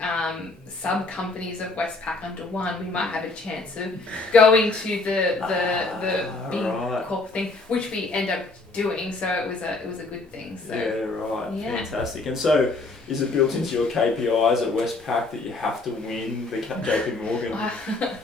um, sub companies of Westpac under one, we might have a chance of going to the the, the Ah, big right. corp thing, which we end up doing. So it was a it was a good thing. So Yeah, right. Yeah. Fantastic. And so, is it built into your KPIs at Westpac that you have to win the JP Morgan?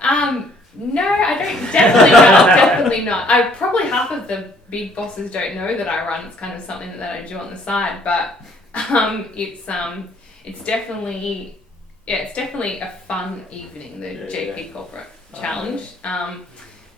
um, no, I don't. Definitely not. definitely not. I probably half of the big bosses don't know that I run. It's kind of something that I do on the side, but um, it's um, it's definitely yeah, it's definitely a fun evening. The Yeah, JP Corporate Oh, Challenge, um,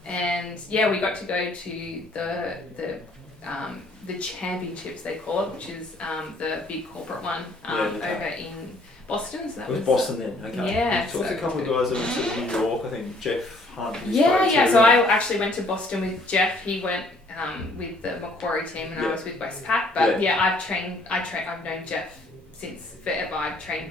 and yeah, we got to go to the the. Um, the championships they call it, which is um, the big corporate one um, Yeah, over in Boston. So that It was was Boston then. Okay. Yeah, We've talked to a couple of guys that went to New York. I think Jeff Hunt. Yeah, yeah. to. So I actually went to Boston with Jeff. He went um, with the Macquarie team, and Yeah. I was with Westpac. But yeah. I've trained. I train. I've known Jeff since forever. I've trained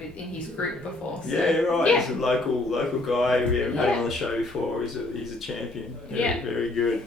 with in his group before. So. Yeah, right. Yeah. He's a local local guy. We haven't had him on the show before. He's a he's a champion. Very, Yeah. very good.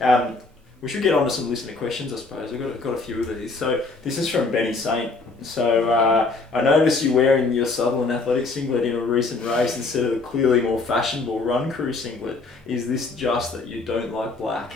Um, we should get on to some listener questions, I suppose. I've got, got a few of these. So this is from Benny Saint. So uh, I noticed you wearing your Sutherland Athletic singlet in a recent race instead of the clearly more fashionable Run Crew singlet. Is this just that you don't like black?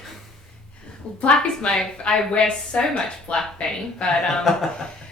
Well, black is my. I wear so much black, Benny. But um,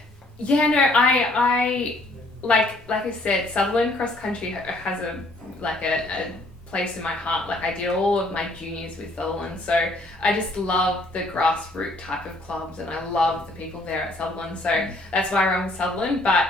yeah, no, I I like like I said, Sutherland Cross Country has a like a, a place in my heart. Like I did all of my juniors with Sutherland, so I just love the grassroots type of clubs, and I love the people there at Sutherland. So that's why I run with Sutherland. But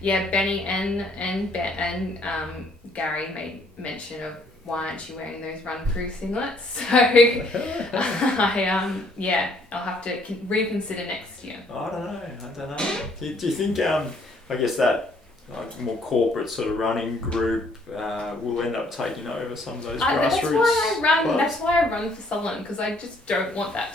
yeah, Benny and and ben, and um, Gary made mention of why aren't you wearing those run crew singlets? So I um yeah, I'll have to reconsider next year. I don't know. I don't know. Do you, do you think? Um, I guess that like more corporate sort of running group uh, will end up taking over some of those I, grassroots. that's why I run. clubs? That's why I run for Sutherland because I just don't want that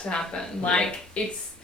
to happen. Like it's,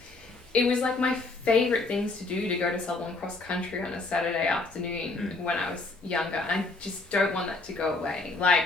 it was like my favorite things to do to go to Sutherland cross country on a Saturday afternoon Mm. when I was younger. I just don't want that to go away. Like,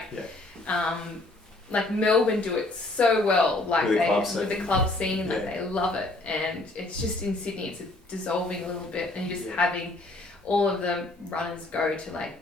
um, like Melbourne do it so well. Like With the they club with scene. the club scene, like Yeah. they love it, and it's just in Sydney. It's dissolving a little bit, and just having all of the runners go to like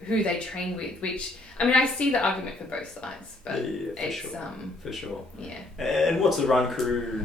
who they train with, which I mean, I see the argument for both sides, Yeah, but yeah, for it's sure. um For sure. yeah. And what's the run crew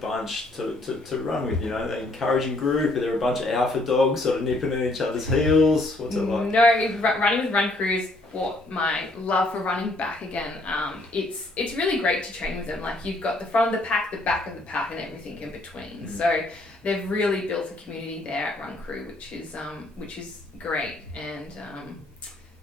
bunch to, to, to run with? You know, the encouraging group. They're there a bunch of alpha dogs sort of nipping at each other's heels? What's it like? No, running with Run Crew is what my love for running back again. Um, it's it's really great to train with them. Like you've got the front of the pack, the back of the pack, and everything in between. Mm. So they've really built a community there at Run Crew, which is um, which is great. And um,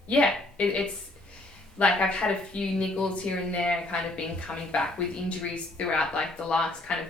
yeah, it, it's like I've had a few niggles here and there, kind of been coming back with injuries throughout like the last kind of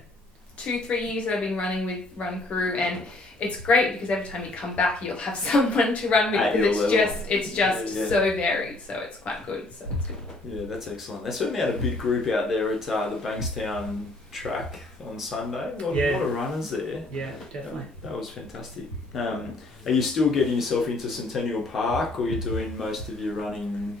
two three years that I've been running with Run Crew and it's great because every time you come back, you'll have someone to run with because it's level. just it's just Yeah, yeah. so varied. So it's quite good. So it's good. Yeah, that's excellent. They certainly had a big group out there at uh, the Bankstown track on Sunday. A lot, Yeah. lot of runners there. Yeah, definitely. That was fantastic. Um, are you still getting yourself into Centennial Park, or you're doing most of your running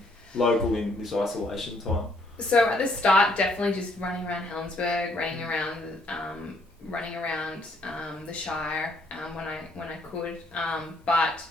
local in this isolation time? So at the start, definitely just running around Helensburgh, running around, um, running around um, the Shire um, when I when I could. Um, but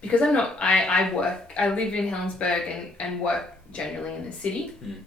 because I'm not, I, I work, I live in Helensburgh and, and work generally in the city. Mm.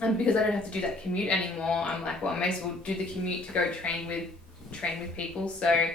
And because I don't have to do that commute anymore, I'm like, well, I may as well do the commute to go train with train with people. So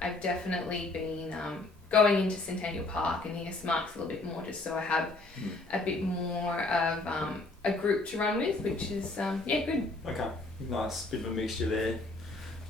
I've definitely been um, going into Centennial Park and the Marks a little bit more, just so I have Mm. a bit more of um, a group to run with, which is um, yeah good. Okay, nice bit of a mixture there.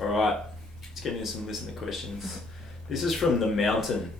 All right, let's get into some listener questions. This is from the mountain.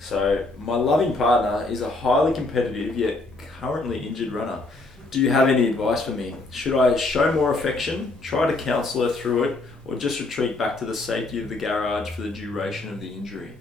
So, my loving partner is a highly competitive yet currently injured runner. Do you have any advice for me? Should I show more affection, try to counsel her through it, or just retreat back to the safety of the garage for the duration of the injury?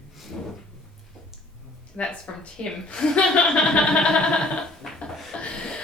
That's from Tim.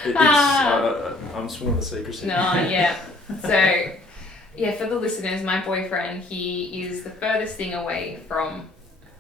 It's, Ah. uh, I'm sworn to secrecy. no, yeah. So yeah, for the listeners, my boyfriend he is the furthest thing away from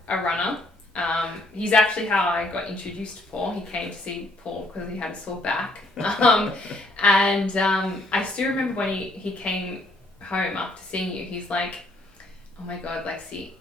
a runner. Um, he's actually how I got introduced to Paul. He came to see Paul because he had a sore back. Um, and um, I still remember when he, he came home after seeing you, he's like, oh my God, Lexi,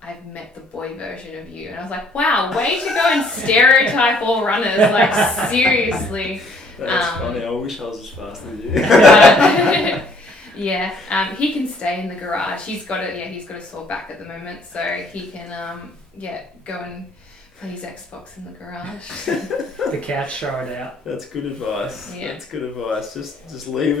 I've met the boy version of you. And I was like, wow, way to go and stereotype all runners. Like, seriously. That's Um, funny. I wish I was as fast as you. Yeah, um, he can stay in the garage. He's got it. Yeah, he's got a sore back at the moment, so he can um, yeah go and play his Xbox in the garage. The couch, throw it out. That's good advice. Yeah. That's good advice. Just just leave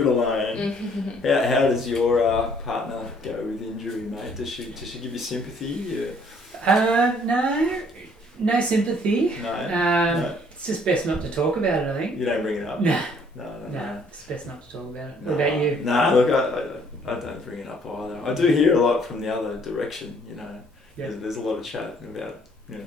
it alone. How, how does your uh, partner go with injury, mate? Does she does she give you sympathy? Yeah. Uh, no, no sympathy. No. Um, no. It's just best not to talk about it, I think. You don't bring it up. No, No, no, no, it's best not to talk about it. No. What about you? No, look, I, I, I don't bring it up either. I do hear a lot from the other direction. You know, Yeah. there's, there's a lot of chat about you know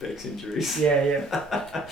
Beck's injuries. Yeah, yeah,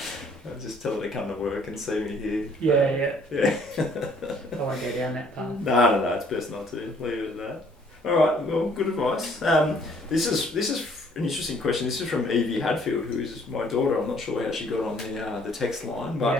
I just tell her to come to work and see me here. yeah, yeah. Yeah. I won't go down that path. No, no, no. It's best not to. Leave it at that. All right. Well, good advice. Um, this is this is an interesting question. This is from Evie Hadfield, who is my daughter. I'm not sure how she got on the uh, the text line, but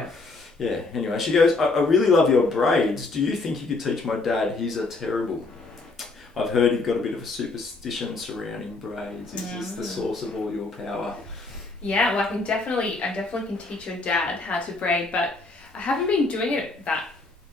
yeah. yeah. Anyway, she goes. I, I really love your braids. Do you think you could teach my dad? He's a terrible. I've heard you've got a bit of a superstition surrounding braids. Is this the Mm. source of all your power? Yeah, well, I can definitely, I definitely can teach your dad how to braid, but I haven't been doing it that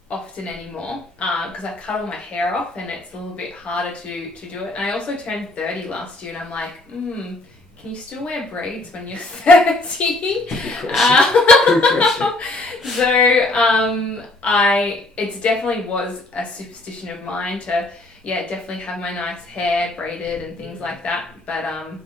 often anymore because I cut all my hair off and it's a little bit harder to, to do it. And I also turned 30 last year and I'm like, hmm, can you still wear braids when you're 30? Good. Uh, so um, I it definitely was a superstition of mine to yeah definitely have my nice hair braided and things like that. But um,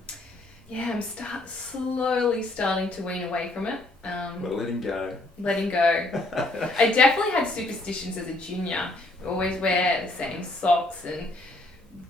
yeah, I'm start slowly starting to wean away from it. Um, We're letting go. letting go. I definitely had superstitions as a junior. We Always wear the same socks and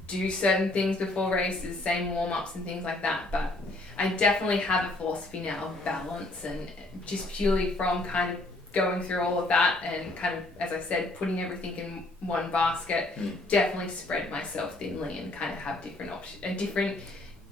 do certain things before races, same warm ups and things like that. But I definitely have a philosophy now of balance and just purely from kind of going through all of that and kind of, as I said, putting everything in one basket. Mm. Definitely spread myself thinly and kind of have different options, different,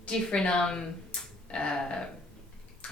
different um, uh,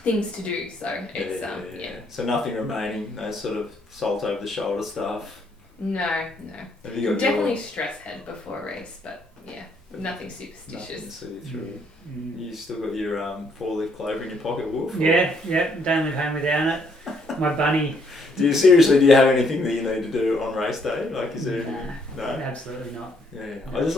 things to do. So it's yeah, um, yeah, yeah. yeah. So nothing remaining, no sort of salt over the shoulder stuff. No, no. Have you got Definitely your, stress head before a race, but yeah, nothing nothing superstitious. to see through? Mm. You still got your um, four leaf clover in your pocket, Wolf? or- Yeah, yeah, don't leave home without it. My bunny, Do you seriously? Do you have anything that you need to do on race day? Like, is there? nah, No. absolutely not. Yeah, yeah. I just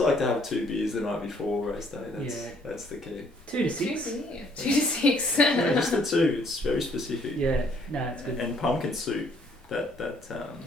like to have two beers the night before race day. That's Yeah. that's the key. Two to Two, six. yeah, two to six. Yeah, just the two. It's very specific. Yeah, no, it's good. And pumpkin soup. That that um,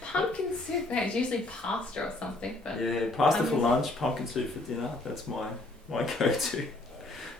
Pumpkin soup. Yeah, it's usually pasta or something, but yeah, pasta for Pumpkin- lunch, pumpkin soup for dinner. That's my my go-to.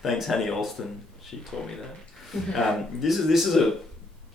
Thanks, Hanny Allston. She taught me that. Um, this is this is a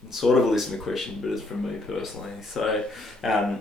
sort of a listener question, but it's from me personally. So, um,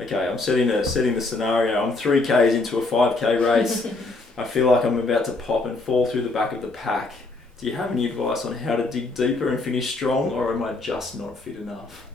okay, I'm setting a setting the scenario. I'm three k's into a five k race. I feel like I'm about to pop and fall through the back of the pack. Do you have any advice on how to dig deeper and finish strong, or am I just not fit enough?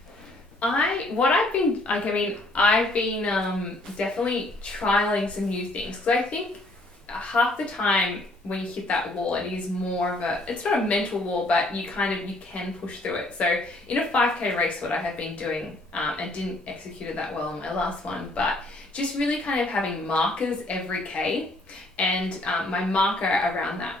I what I've been like I mean I've been um, definitely trialing some new things because I think half the time when you hit that wall it is more of a it's not a mental wall but you kind of you can push through it. So in a 5k race what I have been doing um, and didn't execute it that well on my last one but just really kind of having markers every k and um, my marker around that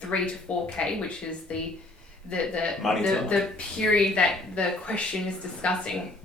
3 to 4k which is the the the, the, the period that the question is discussing.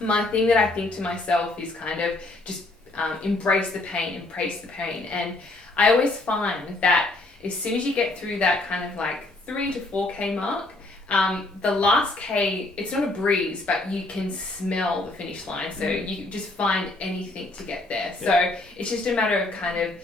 My thing that I think to myself is kind of just um, embrace the pain, embrace the pain. And I always find that as soon as you get through that kind of like three to four K mark, um, the last K, it's not a breeze, but you can smell the finish line. So Mm. you just find anything to get there. So it's just a matter of kind of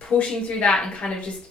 pushing through that and kind of just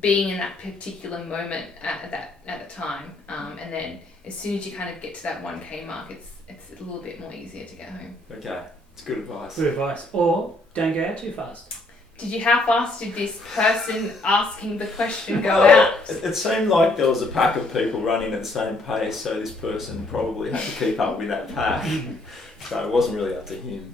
being in that particular moment at, at that at the time. Um, and then as soon as you kind of get to that 1K mark, it's it's a little bit more easier to get home. Okay, it's good advice. Good advice. Or don't go out too fast. Did you, how fast did this person asking the question go Well, out? It, it seemed like there was a pack of people running at the same pace, so this person probably had to keep up with that pack. so it wasn't really up to him.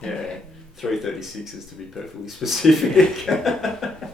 Yeah, Okay. 336 is to be perfectly specific. a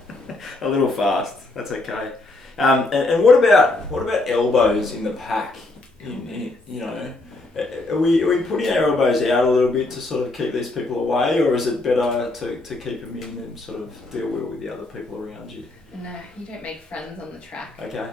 little fast. That's okay. Um, and, and what about what about elbows in the pack? In, in you know, are we are we putting our elbows out a little bit to sort of keep these people away, or is it better to, to keep them in and sort of deal well with the other people around you? No, you don't make friends on the track. Okay.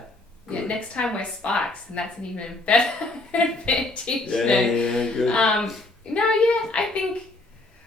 Yeah, next time wear spikes, and that's an even better advantage. Yeah, yeah, yeah, good. Um, no, yeah, I think,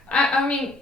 I, I mean,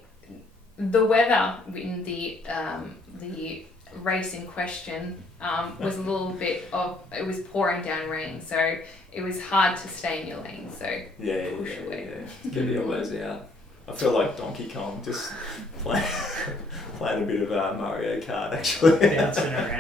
the weather in the um, the race in question um, was a little bit of it was pouring down rain, so it was hard to stay in your lane. So yeah, yeah, push yeah, away. yeah. Get the elbows out. I feel like Donkey Kong just playing, playing a bit of uh, Mario Kart actually.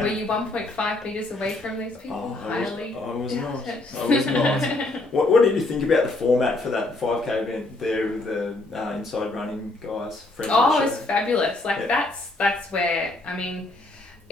Were you one point five meters away from these people? Oh, I was, Highly. I was not. it. I was not. What, what did you think about the format for that 5k event there with the uh, inside running guys? Friends Oh, it was fabulous. Like Yeah. that's that's where I mean, it,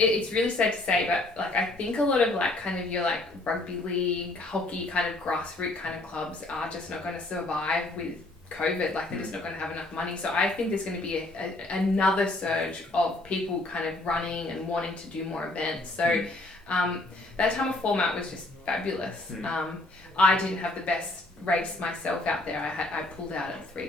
it's really sad to say, but like I think a lot of like kind of your like rugby league, hockey kind of grassroots kind of clubs are just not going to survive with COVID. Like they're just not going to have enough money. So I think there's going to be a, a, another surge of people kind of running and wanting to do more events. So. Um, that time of format was just fabulous. Mm. Um, I didn't have the best race myself out there. I had I pulled out at three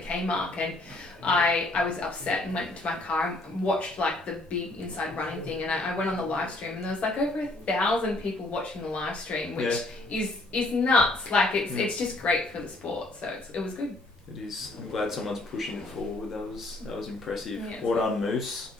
k mark and I I was upset and went to my car and watched like the big inside running thing and I, I went on the live stream and there was like over a thousand people watching the live stream, which is is nuts. Like it's Mm. it's just great for the sport. So it's, it was good. It is. I'm glad someone's pushing it forward. That was that was impressive. Yeah. Well done, Moose.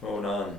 Well done.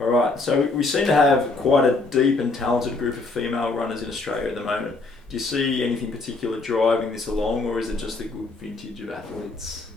All right, so we seem to have quite a deep and talented group of female runners in Australia at the moment. Do you see anything particular driving this along, or is it just a good vintage of athletes?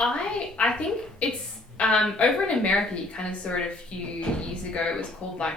I I think it's um, over in America. You kind of saw it a few years ago. It was called like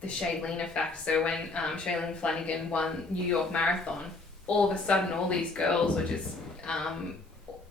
the Shalane effect. So when um, Shalane Flanagan won New York Marathon, all of a sudden all these girls were just um,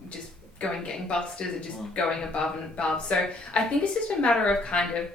just going getting busters and just going above and above. So I think it's just a matter of kind of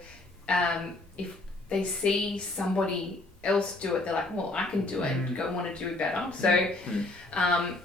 um, if they see somebody else do it, they're like, well, I can do it. Mm. Go want to do it better. So Mm. um,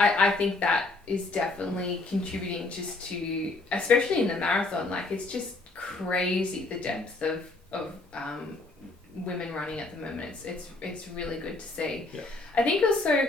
I, I think that is definitely contributing just to, especially in the marathon, like it's just crazy the depth of, of um, women running at the moment. It's, it's, it's really good to see. Yeah. I think also,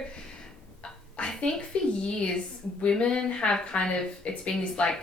I think for years, women have kind of, it's been this like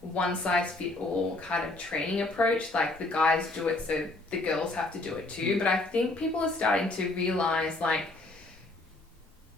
one size fit all kind of training approach. Like the guys do it, so the girls have to do it too. But I think people are starting to realize like,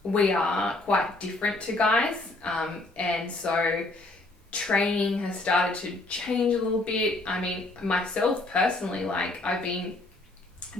we are quite different to guys, um, and so training has started to change a little bit. I mean, myself personally, like I've been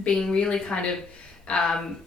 being really kind of um,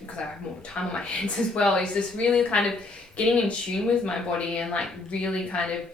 because I have more time on my hands as well. Is just really kind of getting in tune with my body and like really kind of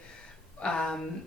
um,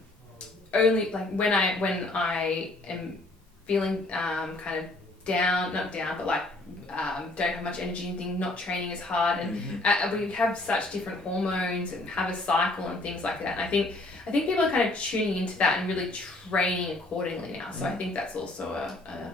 only like when I when I am feeling um, kind of down, not down, but like um, don't have much energy and things, not training as hard, and Mhm. uh, we have such different hormones and have a cycle and things like that. And I think I think people are kind of tuning into that and really training accordingly now. So I think that's also a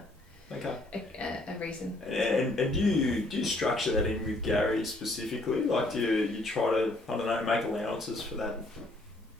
Okay. a, a, a reason. And, and do you do you structure that in with Gary specifically? Like, do you, you try to I don't know make allowances for that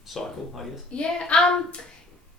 cycle? I guess. Yeah. Um.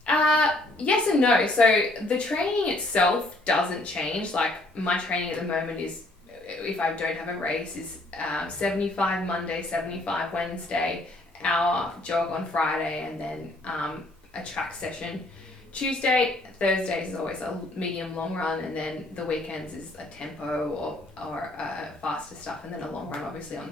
Uh, yes and no. So the training itself doesn't change. Like my training at the moment is, if I don't have a race, is um, seventy five Monday, seventy five Wednesday, hour jog on Friday, and then um, a track session. Tuesday, Thursdays is always a medium long run, and then the weekends is a tempo or or uh, faster stuff, and then a long run obviously on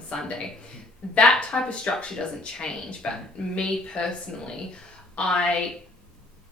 Sunday. That type of structure doesn't change, but me personally, I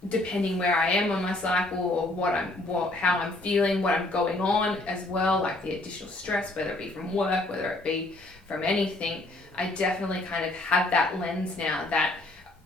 depending where I am on my cycle or what I'm what how I'm feeling, what I'm going on as well, like the additional stress, whether it be from work, whether it be from anything, I definitely kind of have that lens now that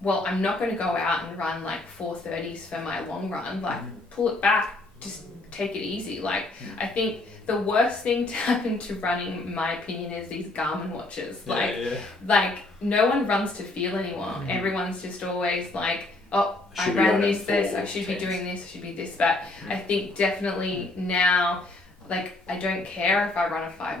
well, I'm not going to go out and run like 430s for my long run. Like pull it back, just take it easy. Like I think the worst thing to happen to running, in my opinion, is these Garmin watches. Like yeah, yeah. like no one runs to feel anymore. Mhm. Everyone's just always like, oh, Should I ran this, this, I should be doing this, I should be this. But I think definitely now, like I don't care if I run a five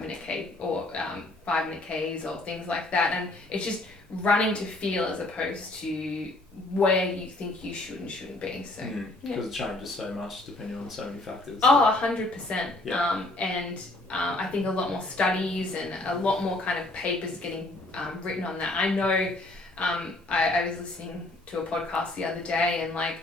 minute K or um, five minute Ks or things like that, and it's just running to feel as opposed to where you think you should and shouldn't be. So. Mm, yeah. Because it changes so much depending on so many factors. Oh, a hundred percent. Yeah. Um, and um, I think a lot more studies and a lot more kind of papers getting um, written on that. I know um, I, I was listening to a podcast the other day and like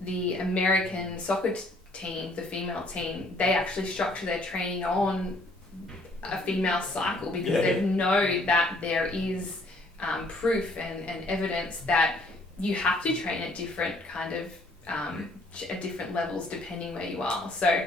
the American soccer t- team, the female team, they actually structure their training on a female cycle because Yeah, they know that there is um, proof and, and evidence that you have to train at different kind of um, at different levels depending where you are. So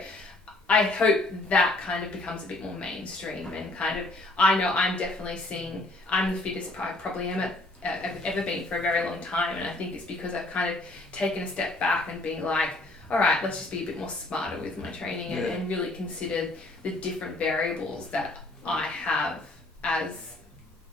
I hope that kind of becomes a bit more mainstream and kind of I know I'm definitely seeing I'm the fittest I probably am at have ever been for a very long time and I think it's because I've kind of taken a step back and being like all right let's just be a bit more smarter with my training and, Yeah. and really consider the different variables that I have as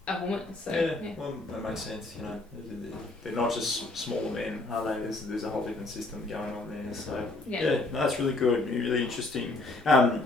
a woman so yeah, well, that makes sense. You know, They're- they're not just smaller men, are they? There's, there's a whole different system going on there. So yeah. yeah, no, that's really good. Really interesting. Um,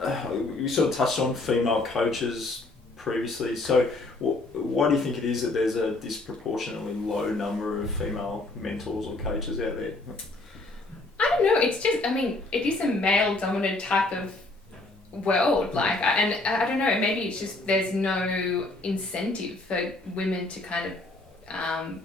uh, we sort of touched on female coaches previously. So wh- why do you think it is that there's a disproportionately low number of female mentors or coaches out there? I don't know. It's just, I mean, it is a male dominant type of world. Like, and I don't know, maybe it's just there's no incentive for women to kind of, um,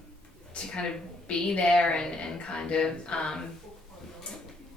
to kind of be there and, and kind of, um,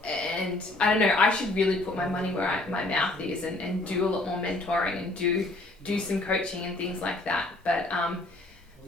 and I don't know, I should really put my money where I, my mouth is and, and do a lot more mentoring and do, do some coaching and things like that. But, um,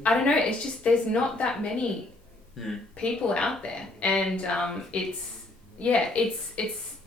I don't know, it's just, there's not that many Mm. people out there, and um, it's yeah, it's it's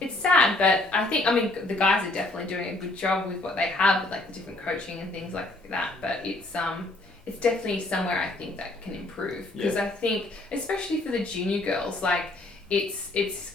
it's sad, but I think I mean the guys are definitely doing a good job with what they have, with like the different coaching and things like that. But it's um it's definitely somewhere I think that can improve because I think especially for the junior girls, like it's it's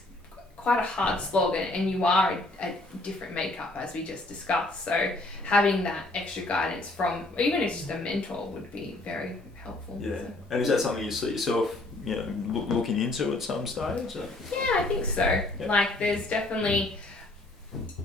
quite a hard slog and, and you are a, a different makeup as we just discussed. So having that extra guidance from even if it's just a mentor would be very helpful. Yeah. So. And is that something you see yourself, you know, loo- looking into at some stage? Or? Yeah, I think so. Yeah. Like, there's definitely,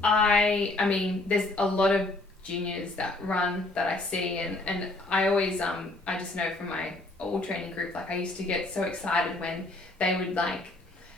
I, I mean, there's a lot of juniors that run that I see, and and I always, um, I just know from my old training group, like I used to get so excited when they would like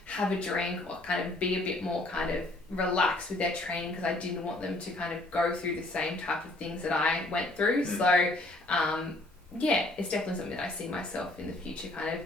have a drink or kind of be a bit more kind of relaxed with their training because I didn't want them to kind of go through the same type of things that I went through. Mm. So, um, yeah, it's definitely something that I see myself in the future kind of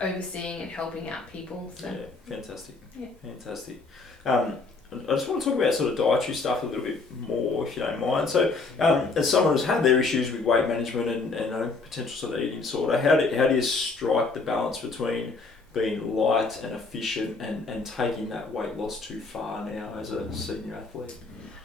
overseeing and helping out people. So. Yeah, fantastic. Yeah. Fantastic. Um, I just want to talk about sort of dietary stuff a little bit more, if you don't mind. So, um, as someone who's had their issues with weight management and, and uh, potential sort of eating disorder, how do, how do you strike the balance between being light and efficient and, and taking that weight loss too far now as a senior athlete?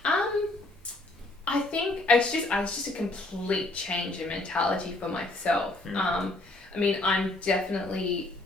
Um, I think it's just it's just a complete change in mentality for myself. Mm. Um, I mean, I'm definitely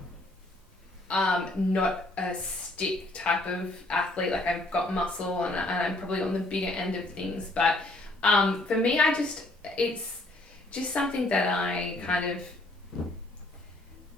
um, not a stick type of athlete. Like I've got muscle and, and I'm probably on the bigger end of things. But um, for me, I just it's just something that I kind of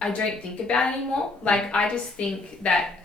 I don't think about anymore. Like I just think that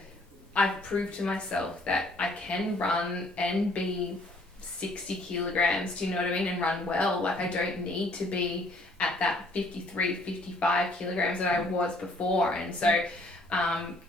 I've proved to myself that I can run and be 60 kilograms, do you know what I mean, and run well. Like I don't need to be at that 53, 55 kilograms that I was before. And so, um,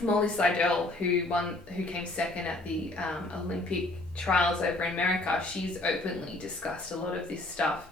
Molly Seidel, who won, who came second at the um, Olympic trials over in America, she's openly discussed a lot of this stuff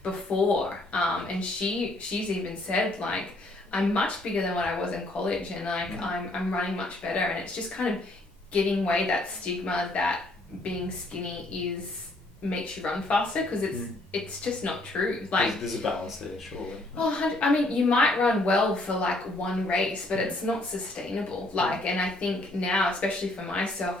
before, um, and she she's even said like I'm much bigger than what I was in college, and like Mhm. I'm I'm running much better, and it's just kind of getting away that stigma that being skinny is makes you run faster because it's Mm. it's just not true. Like there's, there's a balance there, surely. well, I mean, you might run well for like one race, but it's not sustainable. Like, and I think now, especially for myself,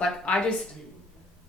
like I just,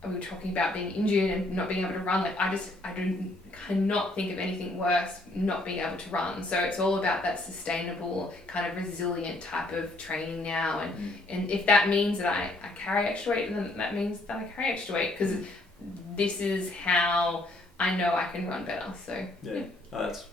we were talking about being injured and not being able to run. Like, I just, I don't, cannot think of anything worse not being able to run. So it's all about that sustainable, kind of resilient type of training now. And Mm. and if that means that I, I carry extra weight, then that means that I carry extra weight because this is how I know I can run better. So Yeah, Oh, that's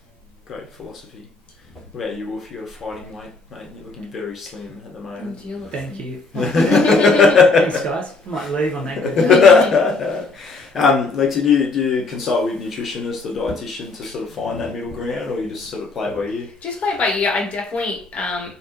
great philosophy. What about you, Wolf? You're fighting weight, mate. You're looking very slim at the moment. Thank you. Thanks, guys. I might leave on that. good. um, Lexi, do you, do you consult with nutritionists or dietitian to sort of find that middle ground, or you just sort of play it by ear? Just play it by ear. I definitely um,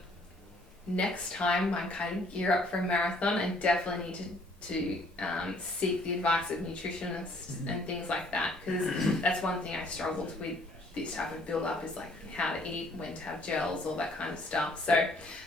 next time I kind of gear up for a marathon, I definitely need to to um, seek the advice of nutritionists Mhm. and things like that because that's one thing I struggled with this type of build up is like how to eat, when to have gels, all that kind of stuff. So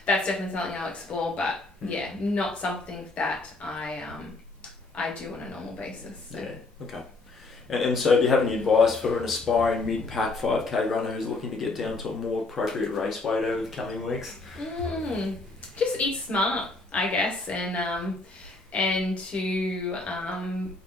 that's definitely something I'll explore. But Mhm. yeah, not something that I um, I do on a normal basis. So. Yeah, okay. And, and so, do you have any advice for an aspiring mid pack 5k runner who's looking to get down to a more appropriate race weight over the coming weeks? Mm, just eat smart, I guess, and um, and to um,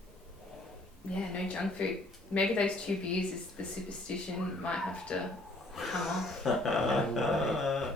yeah, no junk food. Maybe those two beers is the superstition might have to come off.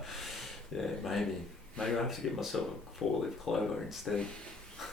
yeah, maybe. Maybe I have to get myself a four leaf clover instead.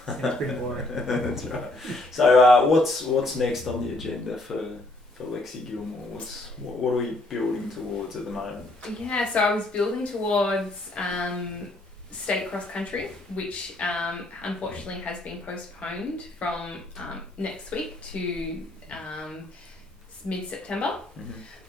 Sounds pretty boring. That's right. So, uh, what's what's next on the agenda for for Lexi Gilmore? What's what, what are we building towards at the moment? Yeah, so I was building towards um, state cross country, which um, unfortunately has been postponed from um, next week to um, mid September.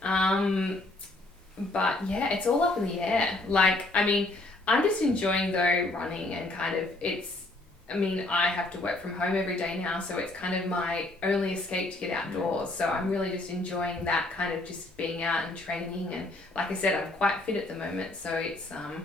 Um, but yeah, it's all up in the air. Like, I mean, I'm just enjoying though running and kind of it's. I mean, I have to work from home every day now, so it's kind of my only escape to get outdoors. So I'm really just enjoying that kind of just being out and training. And like I said, I'm quite fit at the moment, so it's um,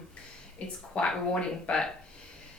it's quite rewarding. But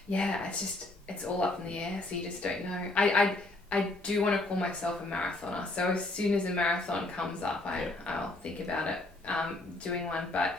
yeah, it's just it's all up in the air, so you just don't know. I I, I do want to call myself a marathoner, so as soon as a marathon comes up, I Yeah. I'll think about it um, doing one. But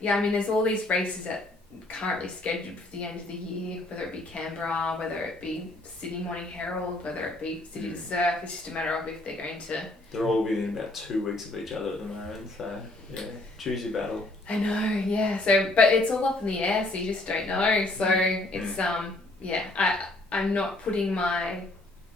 yeah, I mean, there's all these races that currently scheduled for the end of the year, whether it be Canberra, whether it be Sydney Morning Herald, whether it be City Mm. Surf. It's just a matter of if they're going to. They're all within about two weeks of each other at the moment, so yeah, choose your battle. I know, yeah. So, but it's all up in the air, so you just don't know. So Mm. it's um, yeah. I I'm not putting my,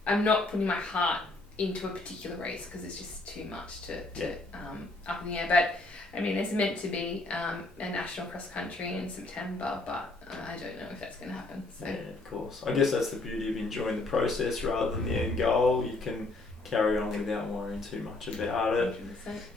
I'm not putting my heart into a particular race because it's just too much to to um up in the air. But I mean, there's meant to be um a national cross country in September, but uh, I don't know if that's going to happen. So. Yeah, of course. I guess that's the beauty of enjoying the process rather than the end goal. You can carry on without worrying too much about it.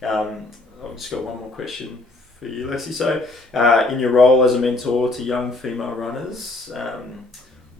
Um, I've just got one more question for you, Lexi. So, uh, in your role as a mentor to young female runners, um,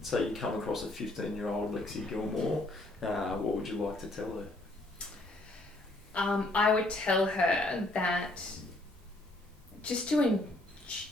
say you come across a 15 year old Lexi Gilmore, uh, what would you like to tell her? Um, I would tell her that just to en-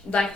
like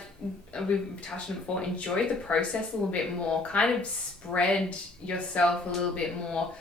we've touched on before, enjoy the process a little bit more. Kind of spread yourself a little bit more.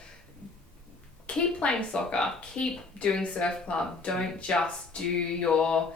Keep playing soccer. Keep doing surf club. Don't just do your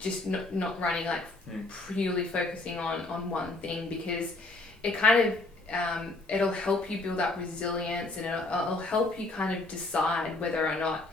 just not, not running like Mm. purely focusing on on one thing because it kind of um, it'll help you build up resilience and it'll, it'll help you kind of decide whether or not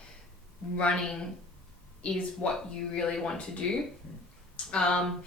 running is what you really want to do. Um,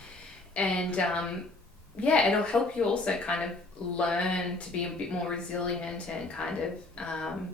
and um, yeah, it'll help you also kind of learn to be a bit more resilient and kind of um,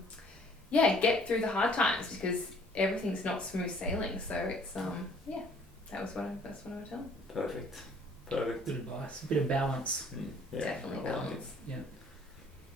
yeah get through the hard times because everything's not smooth sailing. So it's um yeah, that was what I, that's what I would tell. them. Perfect. Perfect. Good advice. A bit of balance. Mm, yeah, Definitely I like it. balance.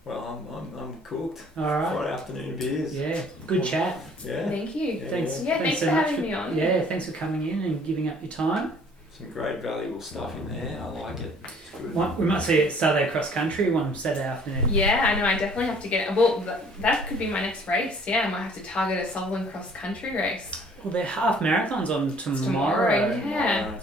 Well, I'm, I'm, I'm cooked. All right. Friday afternoon beers. Yeah. Good chat. Yeah. Thank you. Yeah, Thanks. Yeah, thanks, so for much having me on. Yeah. Thanks for coming in and giving up your time. Some great valuable stuff in there. I like it. It's good. One, we might see it Saturday cross country one Saturday afternoon. Yeah, I know. I definitely have to get it. Well, th- that could be my next race. Yeah, I might have to target a Sutherland cross country race Well, they're half marathons on It's tomorrow. tomorrow. Yeah, Tomorrow.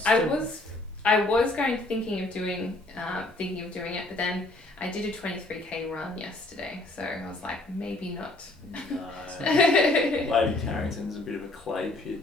I was, I was going thinking of doing, uh, thinking of doing it, but then I did a twenty three k run yesterday, so I was like, maybe not. Lady Carrington's a bit of a clay pit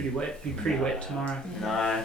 pretty wet. Be pretty wet tomorrow. No.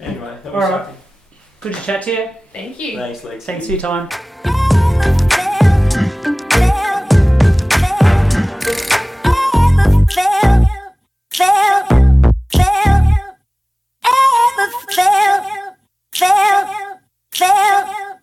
Anyway, that was All right. something. Good to chat to you. Thank you. Thanks, Lexi. Thanks for your time.